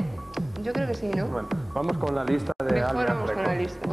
yo creo que sí, ¿no? Bueno, vamos con la lista de Mejor vamos con la lista.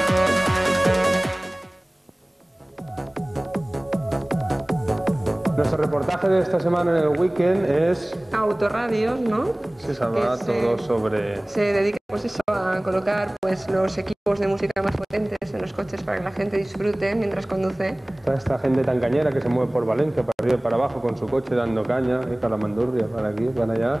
Reportaje de esta semana en el weekend es... Autorradios, ¿no? Se sabrá Que se- todo sobre... Se dedica pues eso a colocar pues los equipos de música más potentes en los coches para que la gente disfrute mientras conduce. Toda esta gente tan cañera que se mueve por Valencia, para arriba y para abajo, con su coche dando caña, y para la mandurria, para aquí, para allá.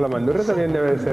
La mandurria también debe ser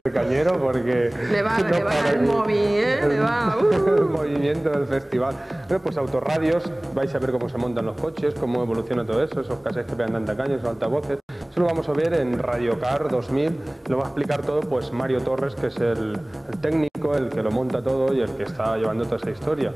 porque... Le va, no le va el móvil, ¿eh? Le va. uh. el movimiento del festival. Bueno, pues autorradios, vais a ver cómo se montan los coches, cómo evoluciona todo eso, esos cassettes que pegan tanta caña, esos altavoces. Eso lo vamos a ver en Radio Car 2000. Lo va a explicar todo pues Mario Torres, que es el, el técnico, el que lo monta todo y el que está llevando toda esa historia.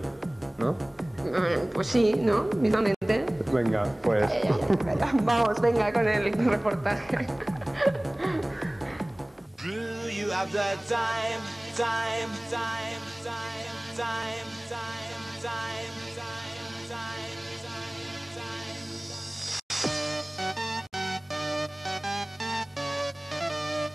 ¿No? Eh, Pues sí, ¿no? Mismamente. Venga, pues... Vamos, venga con el reportaje. Have the time, time, time, time, time, time, time.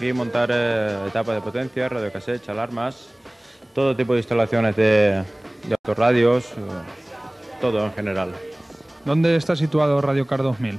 Aquí montar eh, etapas de potencia, radiocassettes, alarmas, todo tipo de instalaciones de, de autorradios, eh, todo en general. ¿Dónde está situado Radio Car 2000?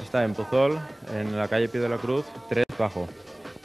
Está en Puzol, en la calle Pie de la Cruz, 3 bajo.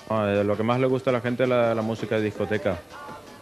Ah, eh, lo que más le gusta a la gente es la, la música de discoteca.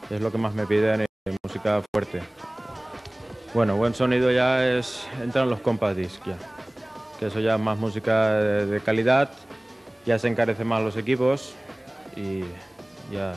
Es lo que más me piden, música fuerte. Bueno, buen sonido ya es entran los compact disc ya. Que eso ya es más música de, de calidad, ya se encarecen más los equipos y ya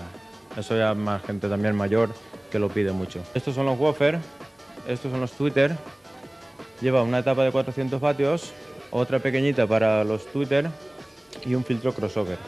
eso ya más gente también mayor que lo pide mucho. Estos son los woofer, estos son los Twitter. Lleva una etapa de 400 vatios, otra pequeñita para los Twitter y un filtro crossover.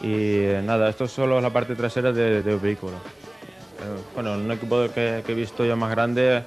Y eh, nada, esto es solo la parte trasera de- del vehículo. Eh, bueno, un equipo que, que he visto yo más grande,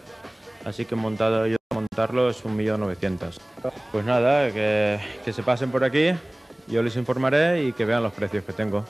así que montado yo montarlo es un millón novecientos. Pues nada, que, que se pasen por aquí, yo les informaré y que vean los precios que tengo.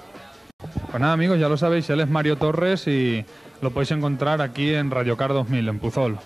Pues nada, amigos, ya lo sabéis, él es Mario Torres y lo podéis encontrar aquí en Radio Car 2000, en Puzol.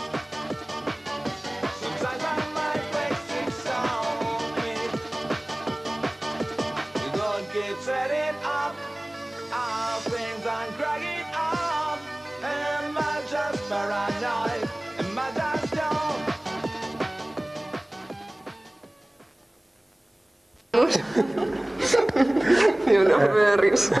Yo no me da risa.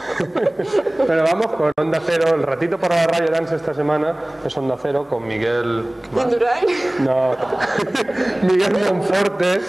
Pero vamos con Onda Cero, el ratito para la Radio Dance esta semana es Onda Cero con Miguel... No, Miguel Monforte,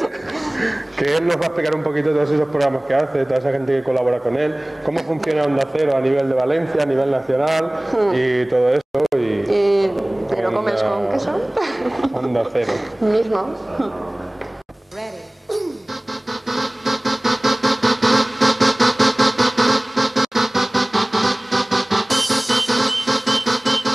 que él nos va a explicar un poquito todos esos programas que hace, toda esa gente que colabora con él, cómo funciona Onda Cero a nivel de Valencia, a nivel nacional y todo eso. Y, ¿Y te lo comes con queso? Onda Cero. Mismo.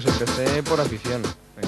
Pues empecé por afición.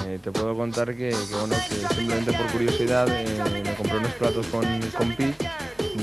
Eh, te puedo contar que, simplemente por curiosidad eh, me compré unos platos con, con.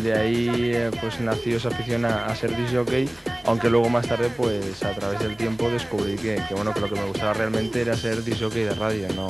De ahí eh, pues nació esa afición a, ser disc jockey, aunque luego más tarde pues a través del tiempo descubrí que, bueno, que lo que me gustaba realmente era ser disc jockey de radio, no,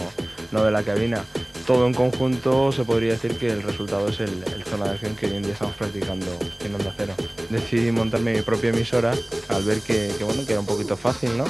no de la cabina. Todo en conjunto se podría decir que el resultado es el, el zona de acción que hoy en día estamos practicando en Onda Cero. Decidí montarme mi propia emisora al ver que, que, bueno, que era un poquito fácil, ¿no?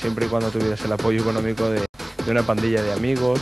Siempre y cuando tuvieras el apoyo económico de, una pandilla de amigos,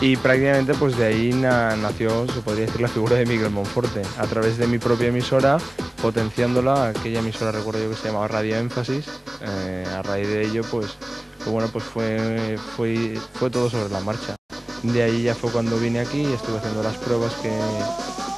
y prácticamente pues de ahí na- nació, se podría decir, la figura de Miguel Monforte, a través de mi propia emisora, potenciándola, aquella emisora recuerdo yo que se llamaba Radio Énfasis, eh, a raíz de ello pues, pues bueno, pues fue, fue, fue todo sobre la marcha. De ahí ya fue cuando vine aquí y estuve haciendo las pruebas que,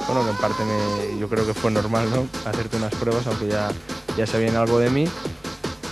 bueno, que en parte me, yo creo que fue normal, ¿no? Hacerte unas pruebas, aunque ya, ya sabían algo de mí.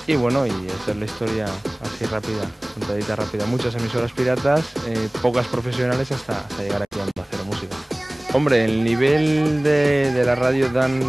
Y bueno, y esa es la historia así rápida, contadita rápida. Muchas emisoras piratas, eh, pocas profesionales hasta, llegar aquí a Onda Cero Música. Hombre, el nivel de, de la radio dance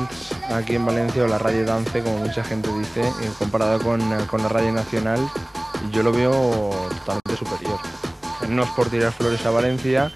aquí en Valencia, o la radio dance, como mucha gente dice, eh, comparado con, eh, con la radio nacional, yo lo veo totalmente superior. No es por tirar flores a Valencia,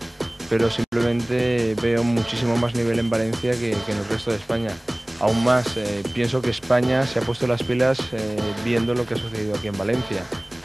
pero simplemente veo muchísimo más nivel en Valencia que en el resto de España. Aún más, eh, pienso que España se ha puesto las pilas eh, viendo lo que ha sucedido aquí en Valencia.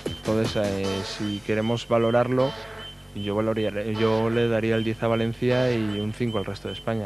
Entonces, eh, si queremos valorarlo, yo, valoraría- yo le daría el 10 a Valencia y un 5 al resto de España.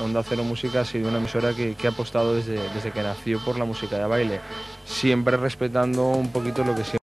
Onda Cero Música ha sido una emisora que, que ha apostado desde, desde que nació por la música de baile, siempre respetando un poquito lo que siempre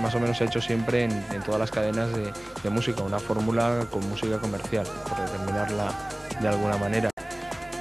más o menos se ha hecho siempre en, en todas las cadenas de, de música, una fórmula con música comercial, por determinarla de alguna manera.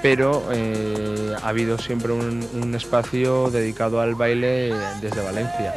Pero eh, ha habido siempre un, espacio dedicado al baile desde Valencia.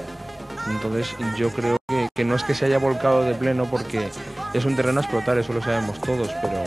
Entonces yo creo que, no es que se haya volcado de pleno porque es un terreno a explotar, eso lo sabemos todos, pero,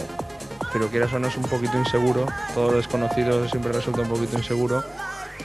pero quieras o no es un poquito inseguro, todo lo desconocido siempre resulta un poquito inseguro.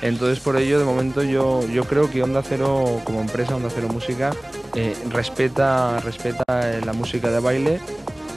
Entonces por ello de momento yo, yo creo que Onda Cero como empresa, Onda Cero Música, eh, respeta, respeta la música de baile,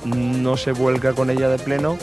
no se vuelca con ella de pleno,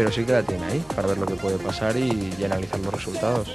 pero sí que la tiene ahí para ver lo que puede pasar y, analizar los resultados.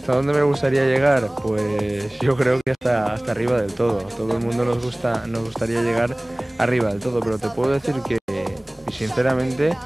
¿Hasta dónde me gustaría llegar? Pues yo creo que hasta, hasta arriba del todo. Todo el mundo nos, gusta, nos gustaría llegar arriba del todo, pero te puedo decir que, sinceramente,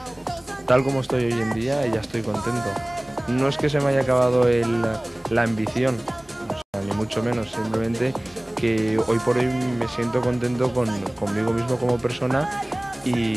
tal como estoy hoy en día, ya estoy contento. No es que se me haya acabado el- la ambición, ni mucho menos, simplemente que hoy por hoy me siento contento con, conmigo mismo como persona y,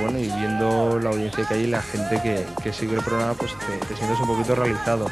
bueno, y viendo la audiencia que hay la gente que, que sigue el programa, pues te, te sientes un poquito realizado.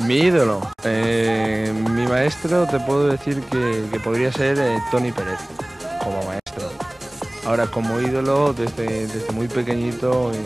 Mi ídolo, eh, mi maestro, te puedo decir que, que podría ser eh, Tony Pérez, como maestro. Ahora, como ídolo, desde, desde muy pequeñito, eh,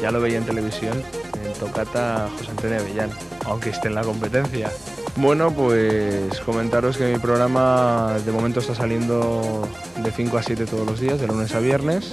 ya lo veía en televisión, en Tocata José Antonio Avellán, aunque esté en la competencia. Bueno, pues comentaros que mi programa de momento está saliendo de 5 a 7 todos los días, de lunes a viernes.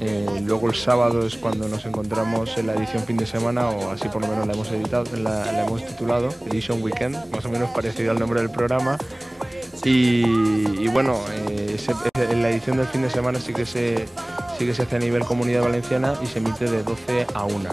Eh, luego el sábado es cuando nos encontramos en la edición fin de semana, o así por lo menos la hemos editado, la, hemos titulado, Edition Weekend, más o menos parecido al nombre del programa. Y, bueno, eh, en la edición del fin de semana sí que, se, sí que se hace a nivel comunidad valenciana y se emite de 12 a 1.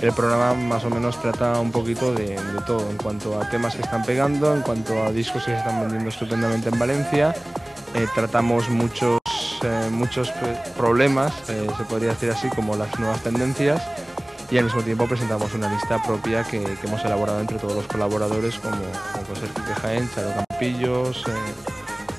El programa más o menos trata un poquito de, todo, en cuanto a temas que están pegando, en cuanto a discos que se están vendiendo estupendamente en Valencia. Eh, tratamos muchos, eh, muchos problemas, eh, se podría decir así, como las nuevas tendencias. Y al mismo tiempo presentamos una lista propia que, hemos elaborado entre todos los colaboradores, como, como Quique Jaén, Charo Campillos,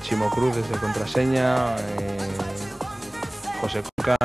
Chimo Cruz desde Contraseña, José Coca,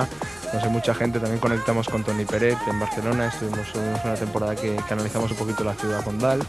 no sé, mucha gente. También conectamos con Tony Peret en Barcelona, estuvimos una temporada que, analizamos un poquito la ciudad condal,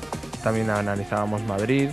también analizábamos Madrid,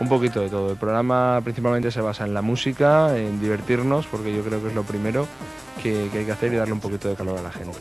un poquito de todo. El programa principalmente se basa en la música, en divertirnos, porque yo creo que es lo primero que, que hay que hacer y darle un poquito de calor a la gente.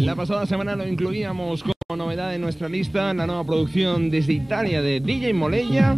La pasada semana lo incluíamos como novedad en nuestra lista, la nueva producción desde Italia de DJ Molella.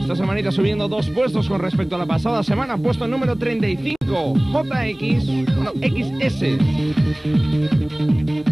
Esta semanita subiendo dos puestos con respecto a la pasada semana, puesto número 35, JX, bueno, XS.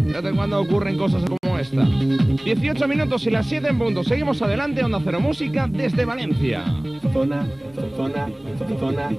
Fíjate cuando ocurren cosas como esta. 18 minutos y las 7 en punto. Seguimos adelante, Onda Cero Música desde Valencia. Zona, zona, zona,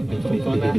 zona.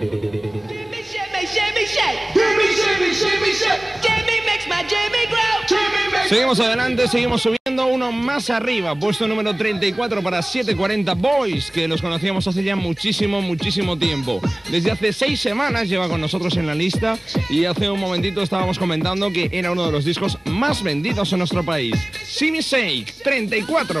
Seguimos adelante, seguimos subiendo uno más arriba, puesto número 34 para 740 Boys, que los conocíamos hace ya muchísimo, muchísimo tiempo. Desde hace seis semanas lleva con nosotros en la lista y hace un momentito estábamos comentando que era uno de los discos más vendidos en nuestro país. Simi Shake, 34.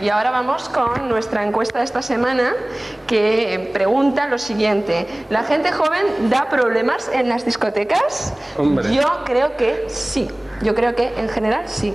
Y ahora vamos con nuestra encuesta de esta semana que pregunta lo siguiente. ¿La gente joven da problemas en las discotecas? Hombre. Yo creo que sí. Yo creo que en general sí.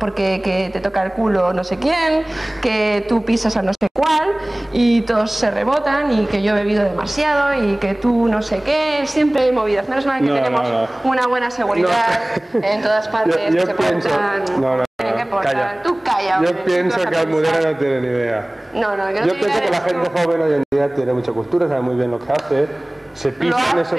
Porque que te toca el culo no sé quién, que tú pisas a no sé cuál y todos se rebotan y que yo he bebido demasiado y que tú no sé qué. Siempre hay movidas. Menos mal que No, tenemos no, no. una buena seguridad en todas partes. Yo, yo que se portan- no, no, tienen que no, portar. calla. Tú calla. Yo pienso que Almudena no tiene ni idea. No, no, Yo tiene pienso que la gente joven hoy en día tiene mucha cultura, sabe muy bien lo que hace. Se pisan, eso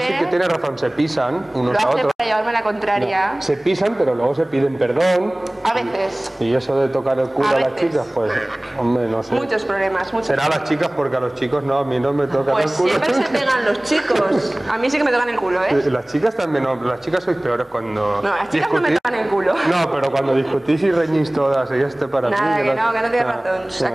sí que tiene razón, se pisan unos a otros. para llevarme la contraria. Se pisan, pero luego se piden perdón. A veces. Y eso de tocar el culo A a, las chicas, pues, hombre, no sé. Muchos problemas, muchos Será a las chicas porque a los chicos no, a mí no me tocan Pues el culo. siempre se pegan los chicos. A mí sí que me tocan el culo, ¿eh? Eh, Las chicas también, no, las chicas sois peores cuando No, las chicas no me discutís. tocan el culo. No, pero cuando discutís y reñís todas, ella esté para ti. Nada, que no- no, que no tienes nada, razón. O sea, no.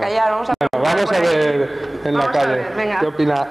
callar, vamos a Bueno, vamos a ver en la Vamos a calle ver, venga. qué opina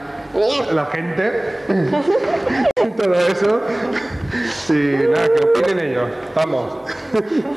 la gente y todo eso. Y nada, que opinen ellos. Vamos.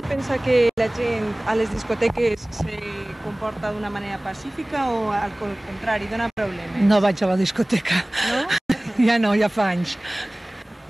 Pensa que la gent a les discoteques se comporta d'una manera pacífica o al contrari, dona problemes? No vaig a la discoteca. No? Ja no, ja fa anys.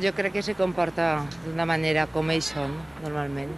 Jo crec que se comporta d'una manera com ells són, normalment.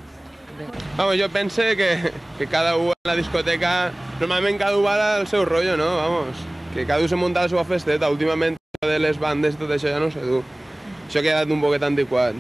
Bé. Vamos, yo pensé que, que cada uno en la discoteca, normalmente cada uno va al seu rollo, no? Vamos, que cada uno se munta la seva festeta. Últimament, de les bandes i tot això ja no sé tu. Això ha quedat un poquet antiquat.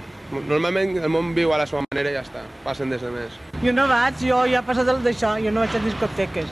Normalment el món viu a la seva manera i ja està, passen des de més. Jo no vaig, jo ja he passat el d'això, jo no vaig a discoteques.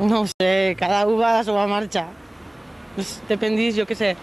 No ho sé, cada uno va a la seva marcha. Pues, dependís, yo qué sé.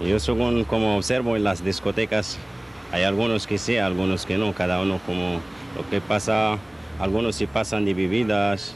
Yo según como observo en las discotecas, hay algunos que sí, algunos que no, cada uno como lo que pasa, algunos sí pasan de bebidas,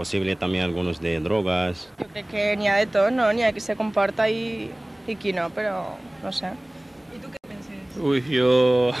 posible también algunos de drogas. Jo crec que n'hi ha de tot, no? N'hi ha qui se comporta i, i qui no, però no sé. Uy, yo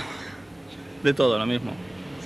de todo lo mismo.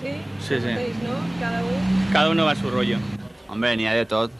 Sí? Sí, sí. Mateix, no? Cada un... Cada uno va a su rollo. Hombre, n'hi ha de tot.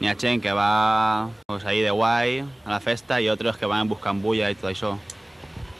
N'hi ha gent que va pues, ahí de guay a la festa y otros que van buscant bulla y todo això.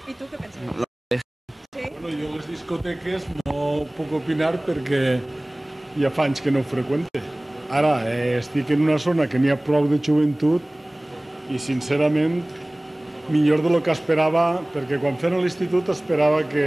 I tu què penses? Bueno, jo a les discoteques no puc opinar perquè ja fa anys que no ho freqüente. Ara eh, estic en una zona que n'hi ha prou de joventut i sincerament millor de lo que esperava, perquè quan fent l'institut esperava que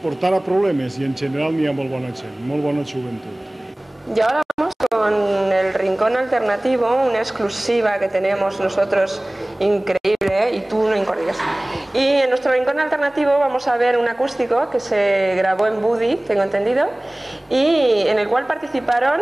portara problemes i en general n'hi ha molt bona gent, molt bona joventut. Y ahora vamos con el Rincón Alternativo, una exclusiva que tenemos nosotros increíble y tú no incordias. Y en nuestro Rincón Alternativo vamos a ver un acústico que se grabó en Buddy, tengo entendido, y en el cual participaron,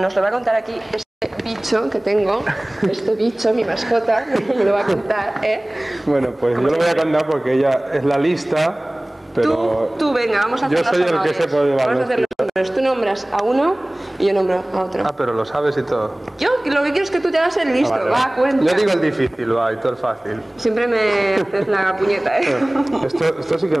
nos lo va a contar aquí este bicho que tengo, este bicho, mi mascota, me lo va a contar, ¿eh? Bueno, pues yo lo voy a contar porque ella es la lista, pero Tú venga, vamos a hacer yo los soy el que se puede llevar Vamos a hacer los honores. Tú nombras a uno y yo nombro a otro. Ah, pero lo sabes y todo. Yo lo que quiero es que tú te hagas el listo, Ah, vale, va, cuenta. Yo digo el difícil, va, y tú el fácil. Siempre me haces la puñeta, ¿eh? Esto, esto sí que es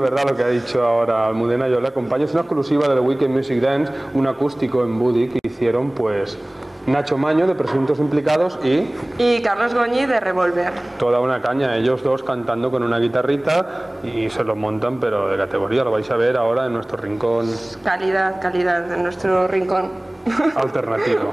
verdad lo que ha dicho ahora Almudena. Yo le acompaño. Es una exclusiva del Weekend Music Dance, un acústico en Buddy que hicieron pues Nacho Maño de Presuntos Implicados y Y Carlos Goñi de Revolver. toda una caña. Ellos dos cantando con una guitarrita y se lo montan, pero de categoría. Lo vais a ver ahora en nuestro rincón Calidad, calidad, en nuestro rincón. alternativo.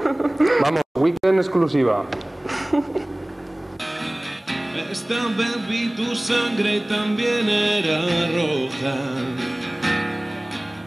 Vamos, Weekend exclusiva. Esta vez vi tu sangre también era roja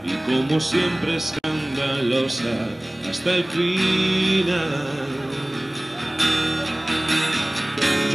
y como siempre escandalosa hasta el final.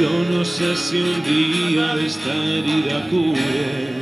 Yo no sé si un día esta herida cure,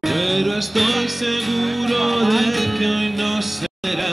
pero estoy seguro de que hoy no será.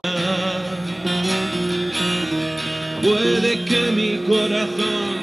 Puede que mi corazón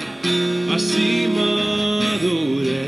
así madure,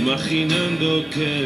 imaginando que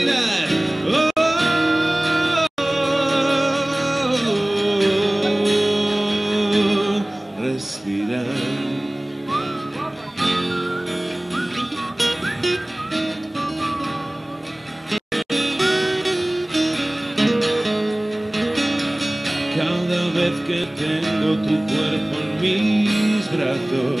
tu cuerpo en mis brazos.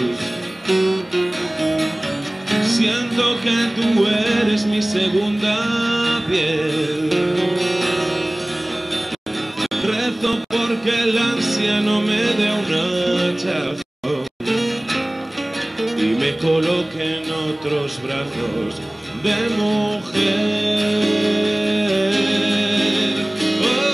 Siento que tú eres mi segunda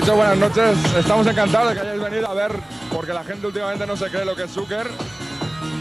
buenas noches. Estamos encantados de que hayáis venido a ver, porque la gente últimamente no se cree lo que es Zucker.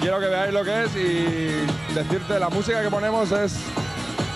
Quiero que veáis lo que es y decirte, la música que ponemos es,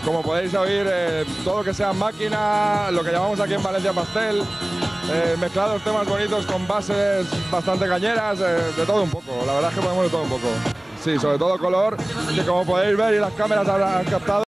como podéis oír, eh, todo lo que sea máquina, lo que llamamos aquí en Valencia pastel, eh, mezclados temas bonitos con bases bastante cañeras, eh, de todo un poco. La verdad es que ponemos de todo un poco. Sí, sobre todo color, que como podéis ver y las cámaras habrán captado,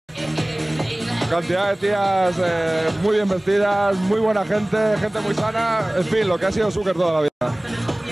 Cantidad de tías eh, muy bien vestidas, muy buena gente, gente muy sana, en fin, lo que ha sido Zucker toda la vida.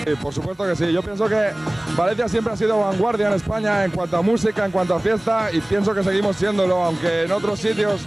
Sí, por supuesto que sí. Yo pienso que Valencia siempre ha sido vanguardia en España en cuanto a música, en cuanto a fiesta, y pienso que seguimos siéndolo, aunque en otros sitios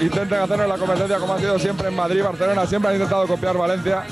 intenten hacernos la competencia como ha sido siempre en Madrid, Barcelona, siempre han intentado copiar Valencia.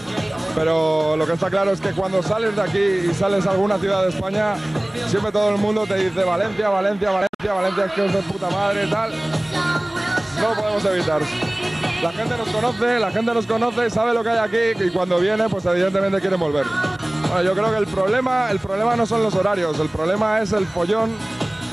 Pero lo que está claro es que cuando sales de aquí y sales a alguna ciudad de España, siempre todo el mundo te dice Valencia, Valencia, Valencia, Valencia es que es de puta madre y tal no lo podemos evitar. La gente nos conoce, la gente nos conoce, sabe lo que hay aquí y cuando viene, pues evidentemente quiere volver. Yo creo que el problema, el problema no son los horarios, el problema es el follón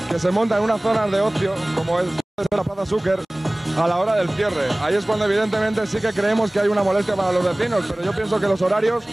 que se monta en unas zonas de ocio, como es la Plaza Zucker, a la hora del cierre. Ahí es cuando evidentemente sí que creemos que hay una molestia para los vecinos, pero yo pienso que los horarios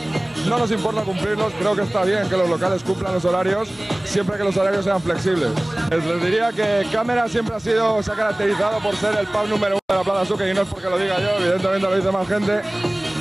no nos importa cumplirlos, creo que está bien que los locales cumplan los horarios, siempre que los horarios sean flexibles. Les diría que Cámara siempre ha sido, se ha caracterizado por ser el pub número uno de la Plaza Zucker y no es porque lo diga yo, evidentemente lo dice más gente.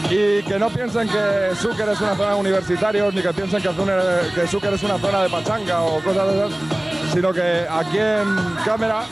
Y que no piensen que Zucker es una zona de ni que piensen que que Zucker es una zona de pachanga o cosas de esas, sino que aquí en Cámara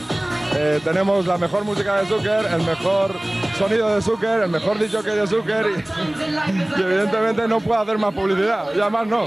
eh, tenemos la mejor música de Zucker, el mejor sonido de Zucker, el mejor dicho que de Zucker y, y evidentemente no puedo hacer más publicidad, ya más no.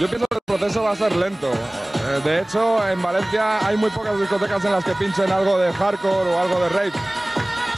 Yo pienso que el proceso va a ser lento. Eh, de hecho, en Valencia hay muy pocas discotecas en las que pinchen algo de hardcore o algo de rave.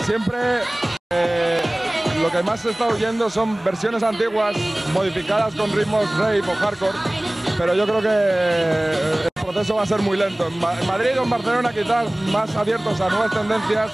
Siempre eh, lo que más se está oyendo son versiones antiguas modificadas con ritmos rave o hardcore, pero yo creo que proceso va a ser muy lento. En, Ma- en Madrid o en Barcelona quizás más abiertos a nuevas tendencias,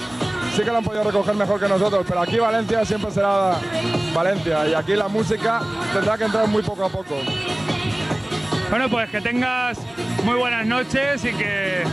sí que lo han podido recoger mejor que nosotros, pero aquí Valencia siempre será Valencia y aquí la música tendrá que entrar muy poco a poco. Bueno, pues que tengas muy buenas noches y que,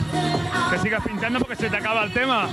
que sigas pinchando porque se te acaba el tema.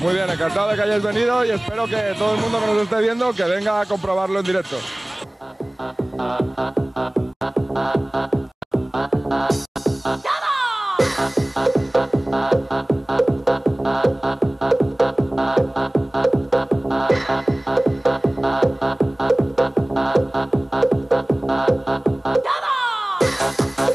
Muy bien, encantado de que hayáis venido y espero que todo el mundo que nos esté viendo que venga a comprobarlo en directo.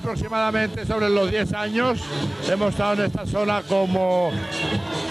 aproximadamente sobre los 10 años. Hemos estado en esta zona como,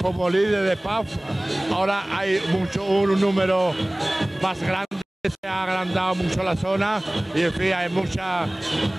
como líder de pub. Ahora hay mucho, un número más grande, se ha agrandado mucho la zona y en fin, hay mucha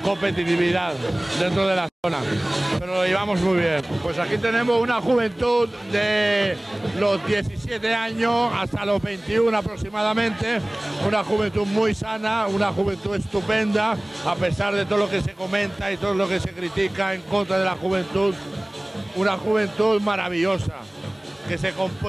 competitividad dentro de la zona. Pero lo llevamos muy bien. Pues aquí tenemos una juventud de los 17 años hasta los 21 aproximadamente. Una juventud muy sana, una juventud estupenda, a pesar de todo lo que se comenta y todo lo que se critica en contra de la juventud. Una juventud maravillosa, que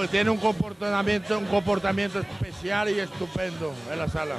tiene un comportamiento, un comportamiento especial y estupendo en la sala.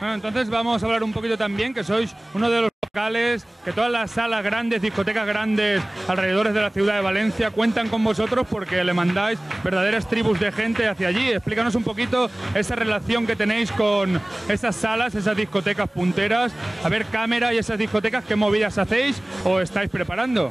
Bueno, entonces vamos a hablar un poquito también que sois uno de los locales, que todas las salas grandes, discotecas grandes alrededores de la ciudad de Valencia cuentan con vosotros porque le mandáis verdaderas tribus de gente hacia allí. Explícanos un poquito esa relación que tenéis con esas salas, esas discotecas punteras, a ver cámara y esas discotecas, qué movidas hacéis o estáis preparando.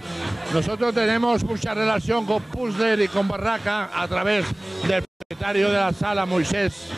Nosotros tenemos mucha relación con Puzzler y con Barraca a través del propietario de la sala, Moisés,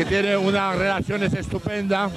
que tiene unas relaciones estupendas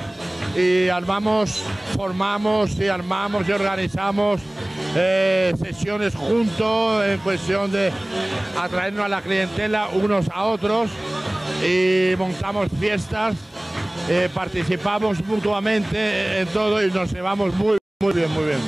y armamos, formamos y armamos y organizamos eh, sesiones juntos en cuestión de atraernos a la clientela unos a otros y montamos fiestas, eh, participamos mutuamente en todo y nos llevamos muy, muy bien, muy bien.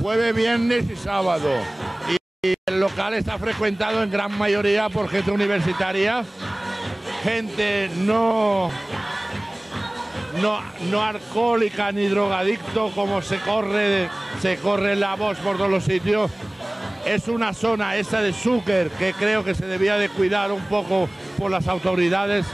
Jueves, viernes y sábado. Y el local está frecuentado en gran mayoría por gente universitaria, gente no, no, no alcohólica ni drogadicto como se corre, se corre la voz por todos los sitios. Es una zona esa de Zúcar que creo que se debía de cuidar un poco por las autoridades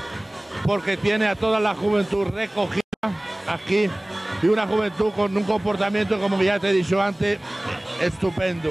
porque tiene a toda la juventud recogida aquí y una juventud con un comportamiento, como ya te he dicho antes, estupendo.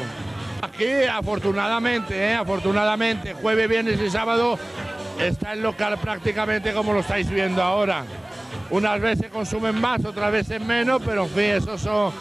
Aquí, afortunadamente, ¿eh? afortunadamente, jueves, viernes y sábado está el local prácticamente como lo estáis viendo ahora. Unas veces consumen más, otras veces menos, pero en fin, esos son,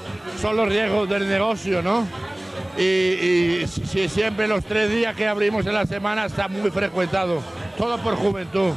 son los riesgos del negocio, ¿no? Y, si- siempre los tres días que abrimos en la semana está muy frecuentado, todo por juventud.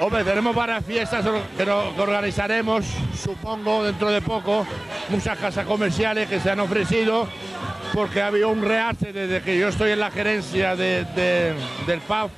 Hombre, tenemos varias fiestas que organizaremos, supongo, dentro de poco, muchas casas comerciales que se han ofrecido, porque ha habido un realce desde que yo estoy en la gerencia de- de- del pub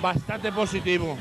bastante positivo.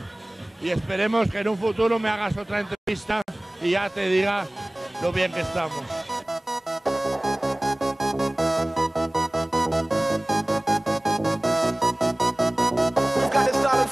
Y esperemos que en un futuro me hagas otra entrevista y ya te diga lo bien que estamos. We've got the style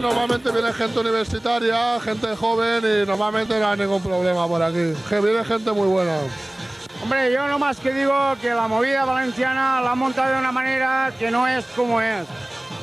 normalmente viene gente universitaria, gente joven y normalmente no hay ningún problema por aquí. Que viene gente muy buena. Hombre, yo no más que digo que la movida valenciana la han montado de una manera que no es como es.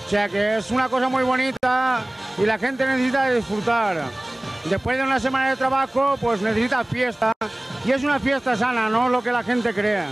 O sea, que es una cosa muy bonita y la gente necesita disfrutar. Después de una semana de trabajo, pues necesita fiesta. Y es una fiesta sana, no lo que la gente cree,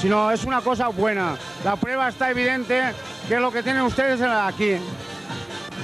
sino es una cosa buena. La prueba está evidente que lo que tienen ustedes aquí.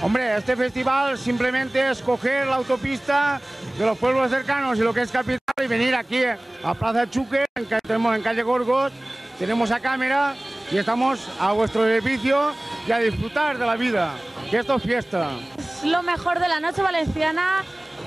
Hombre, este festival simplemente es coger la autopista de los pueblos cercanos y lo que es capital y venir aquí a Plaza Chuque, en ca- tenemos en calle Gorgos, tenemos a cámara y estamos a vuestro servicio y a disfrutar de la vida, que esto es fiesta. Es lo mejor de la noche valenciana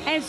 en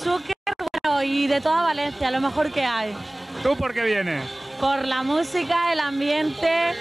bueno, y de toda Valencia, lo mejor que hay. ¿Tú por qué vienes? Por la música, el ambiente,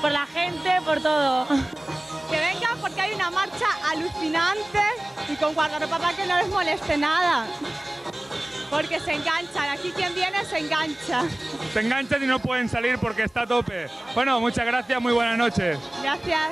por la gente, por todo. Que vengan porque hay una marcha alucinante y con guardarropa para que no les moleste nada. Porque se enganchan, aquí quien viene se engancha. Se enganchan y no pueden salir porque está a tope. Bueno, muchas gracias, muy buenas noches. Gracias.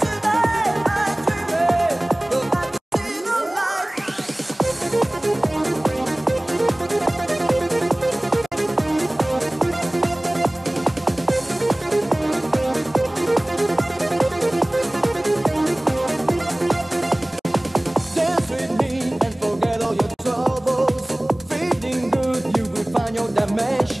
mexe.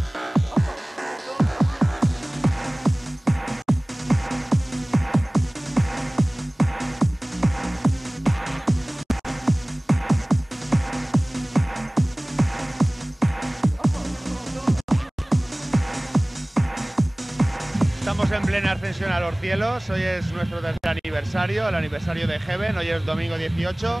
Ascensión a los cielos. Hoy es nuestro tercer aniversario, el aniversario de Heaven. Hoy es domingo 18.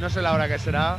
No sé la hora que será,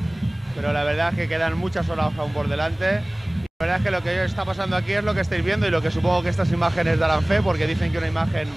pero la verdad es que quedan muchas horas aún por delante. Y la verdad es que lo que está pasando aquí es lo que estáis viendo y lo que supongo que estas imágenes darán fe, porque dicen que una imagen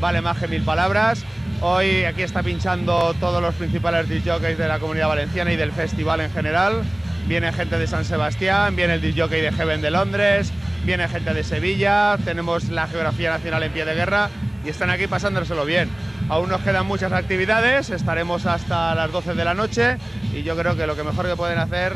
vale más que mil palabras. Hoy aquí está pinchando todos los principales disc jockeys de la comunidad valenciana y del festival en general. Viene gente de San Sebastián, viene el disc jockey de Heaven de Londres, viene gente de Sevilla, tenemos la geografía nacional en pie de guerra y están aquí pasándoselo bien. Aún nos quedan muchas actividades, estaremos hasta las 12 de la noche y yo creo que lo que mejor que pueden hacer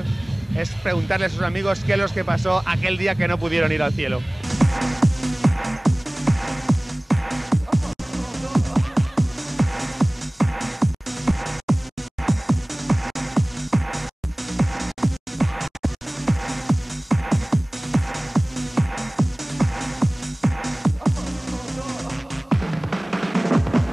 es preguntarle a sus amigos qué es lo que pasó aquel día que no pudieron ir al cielo.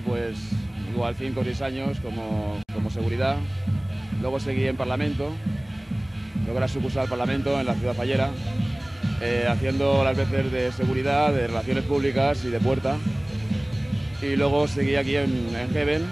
Pues igual 5 o 6 años como, como seguridad. Luego seguí en Parlamento, luego era sucursal Parlamento en la ciudad fallera, eh, haciendo las veces de seguridad, de relaciones públicas y de puerta. Y luego seguí aquí en, en Heaven.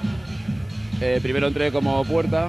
Eh, primero entré como puerta,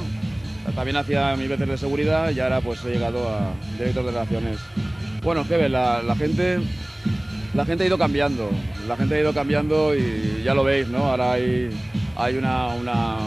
también hacía mis veces de seguridad y ahora pues he llegado a director de relaciones. Bueno, Heaven, la, la gente la gente ha ido cambiando, la gente ha ido cambiando y ya lo veis, ¿no? Ahora hay, hay una, una,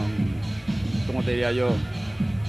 ¿cómo te diría yo?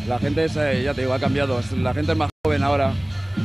La gente, eh, ya te digo, ha cambiado, la gente es más joven ahora.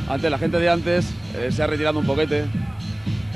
Antes, la gente de antes eh, se ha retirado un poquete.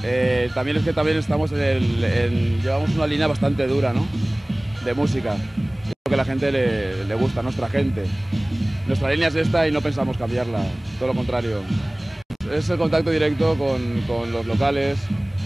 Eh, también es que también estamos en, el- llevamos una línea bastante dura, ¿no? De música. Lo que la gente le, le gusta, nuestra gente. Nuestra línea es esta y no pensamos cambiarla, todo lo contrario es el contacto directo con, con los locales,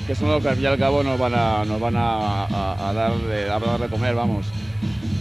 que son los que al fin y al cabo nos van a, nos van a, dar, de, a comer, vamos.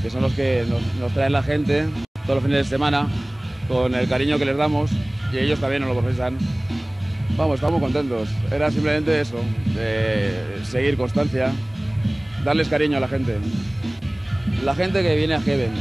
Que son los que nos, nos traen la gente todos los fines de semana, con el cariño que les damos, y ellos también nos lo profesan. Vamos, estamos contentos. Era simplemente eso, de seguir constancia, darles cariño a la gente. La gente que viene a Heaven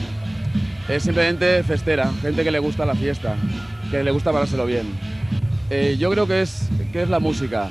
es simplemente festera, gente que le gusta la fiesta, que le gusta pasárselo bien. Eh, yo creo que es, que es la música.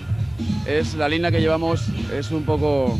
Es la línea que llevamos, es un poco.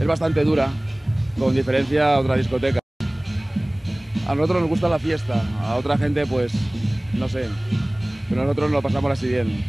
es bastante dura, con diferencia a otra discoteca. A nosotros nos gusta la fiesta, a otra gente, pues, no sé. Pero nosotros nos lo pasamos así bien.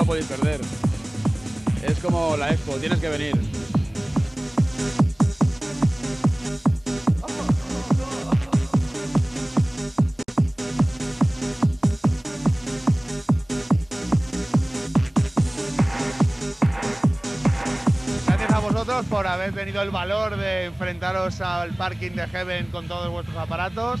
El valor de enfrentaros al parking de Heaven con todos vuestros aparatos,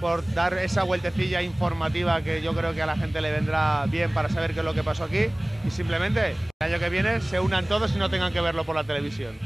por dar esa vueltecilla informativa que yo creo que a la gente le vendrá bien para saber qué es lo que pasó aquí y simplemente el año que viene se unan todos y no tengan que verlo por la televisión.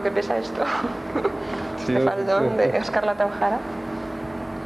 Lo que pesa esto. Sí, Este faldón de Escarlata O'Hara.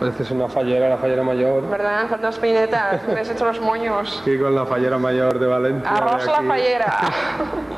Pareces una fallera, la fallera mayor. ¿Verdad? Faltan las peinetas. Me has hecho los moños. Aquí con la fallera mayor de Valencia. Arroz de la fallera.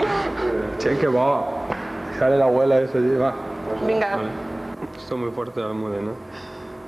Che, que va. Sale la abuela esa allí, va. Venga. Vale. Esto es muy fuerte la Almudena.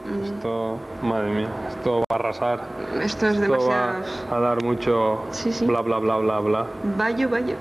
Mm. Esto, madre mía, esto va a arrasar. Esto es Esto demasiado. va a dar mucho bla bla bla bla bla. Bayo, bayo.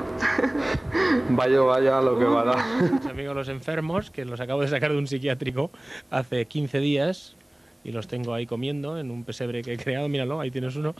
Vaya, vaya lo que va a dar. Mis amigos los enfermos, que los acabo de sacar de un psiquiátrico hace 15 días y los tengo ahí comiendo en un pesebre que he creado, míralo, ahí tienes uno,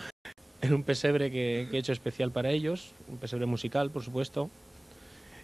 en un pesebre que, que he hecho especial para ellos, un pesebre musical, por supuesto.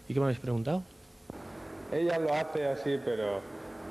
¿Y qué me habéis preguntado? Ella lo hace así, pero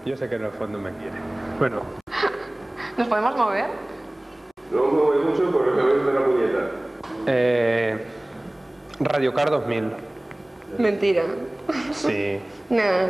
yo sé que en el fondo me quiere. Bueno, ¿Nos podemos mover? no me voy mucho porque me voy de la puñeta. Eh, Radio Car 2000. Mentira. Sí. Nah.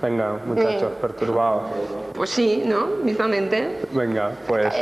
Venga, muchachos, perturbados. Pues sí, ¿no? Mismamente. Venga, pues.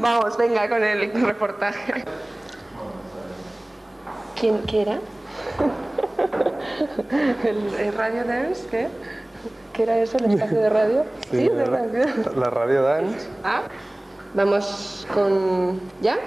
Vamos, venga con el reportaje. ¿Quién qué era? ¿El, el Radio Dance? ¿Qué? ¿Qué era eso? ¿El espacio de radio? Sí, de la, radio. la Radio Dance. Ah, vamos con... ¿Ya?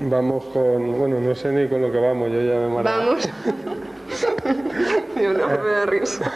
Vamos con. Bueno, no sé ni con lo que vamos, yo ya me mareado. Vamos. Dios, no me da risa.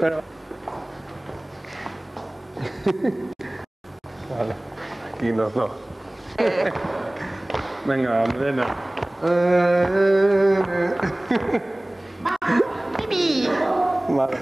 Pero- Vale, aquí los dos. Venga, Morena. ¡Pipi! Vale.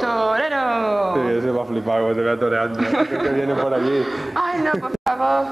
¡Torero! Sí, ese va a flipar se vea toreando. Es que viene por allí. Ay, no, por favor.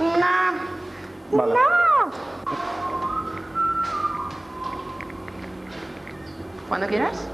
No. Vale. No. Cuando quieras.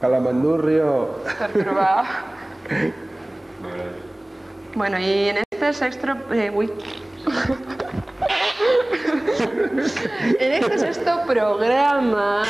Calamandurrio. Perturbado. Bueno, y en este sexto... eh, uy. en este sexto programa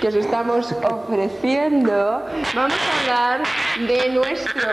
que os estamos ofreciendo, vamos a hablar de nuestro...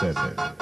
7.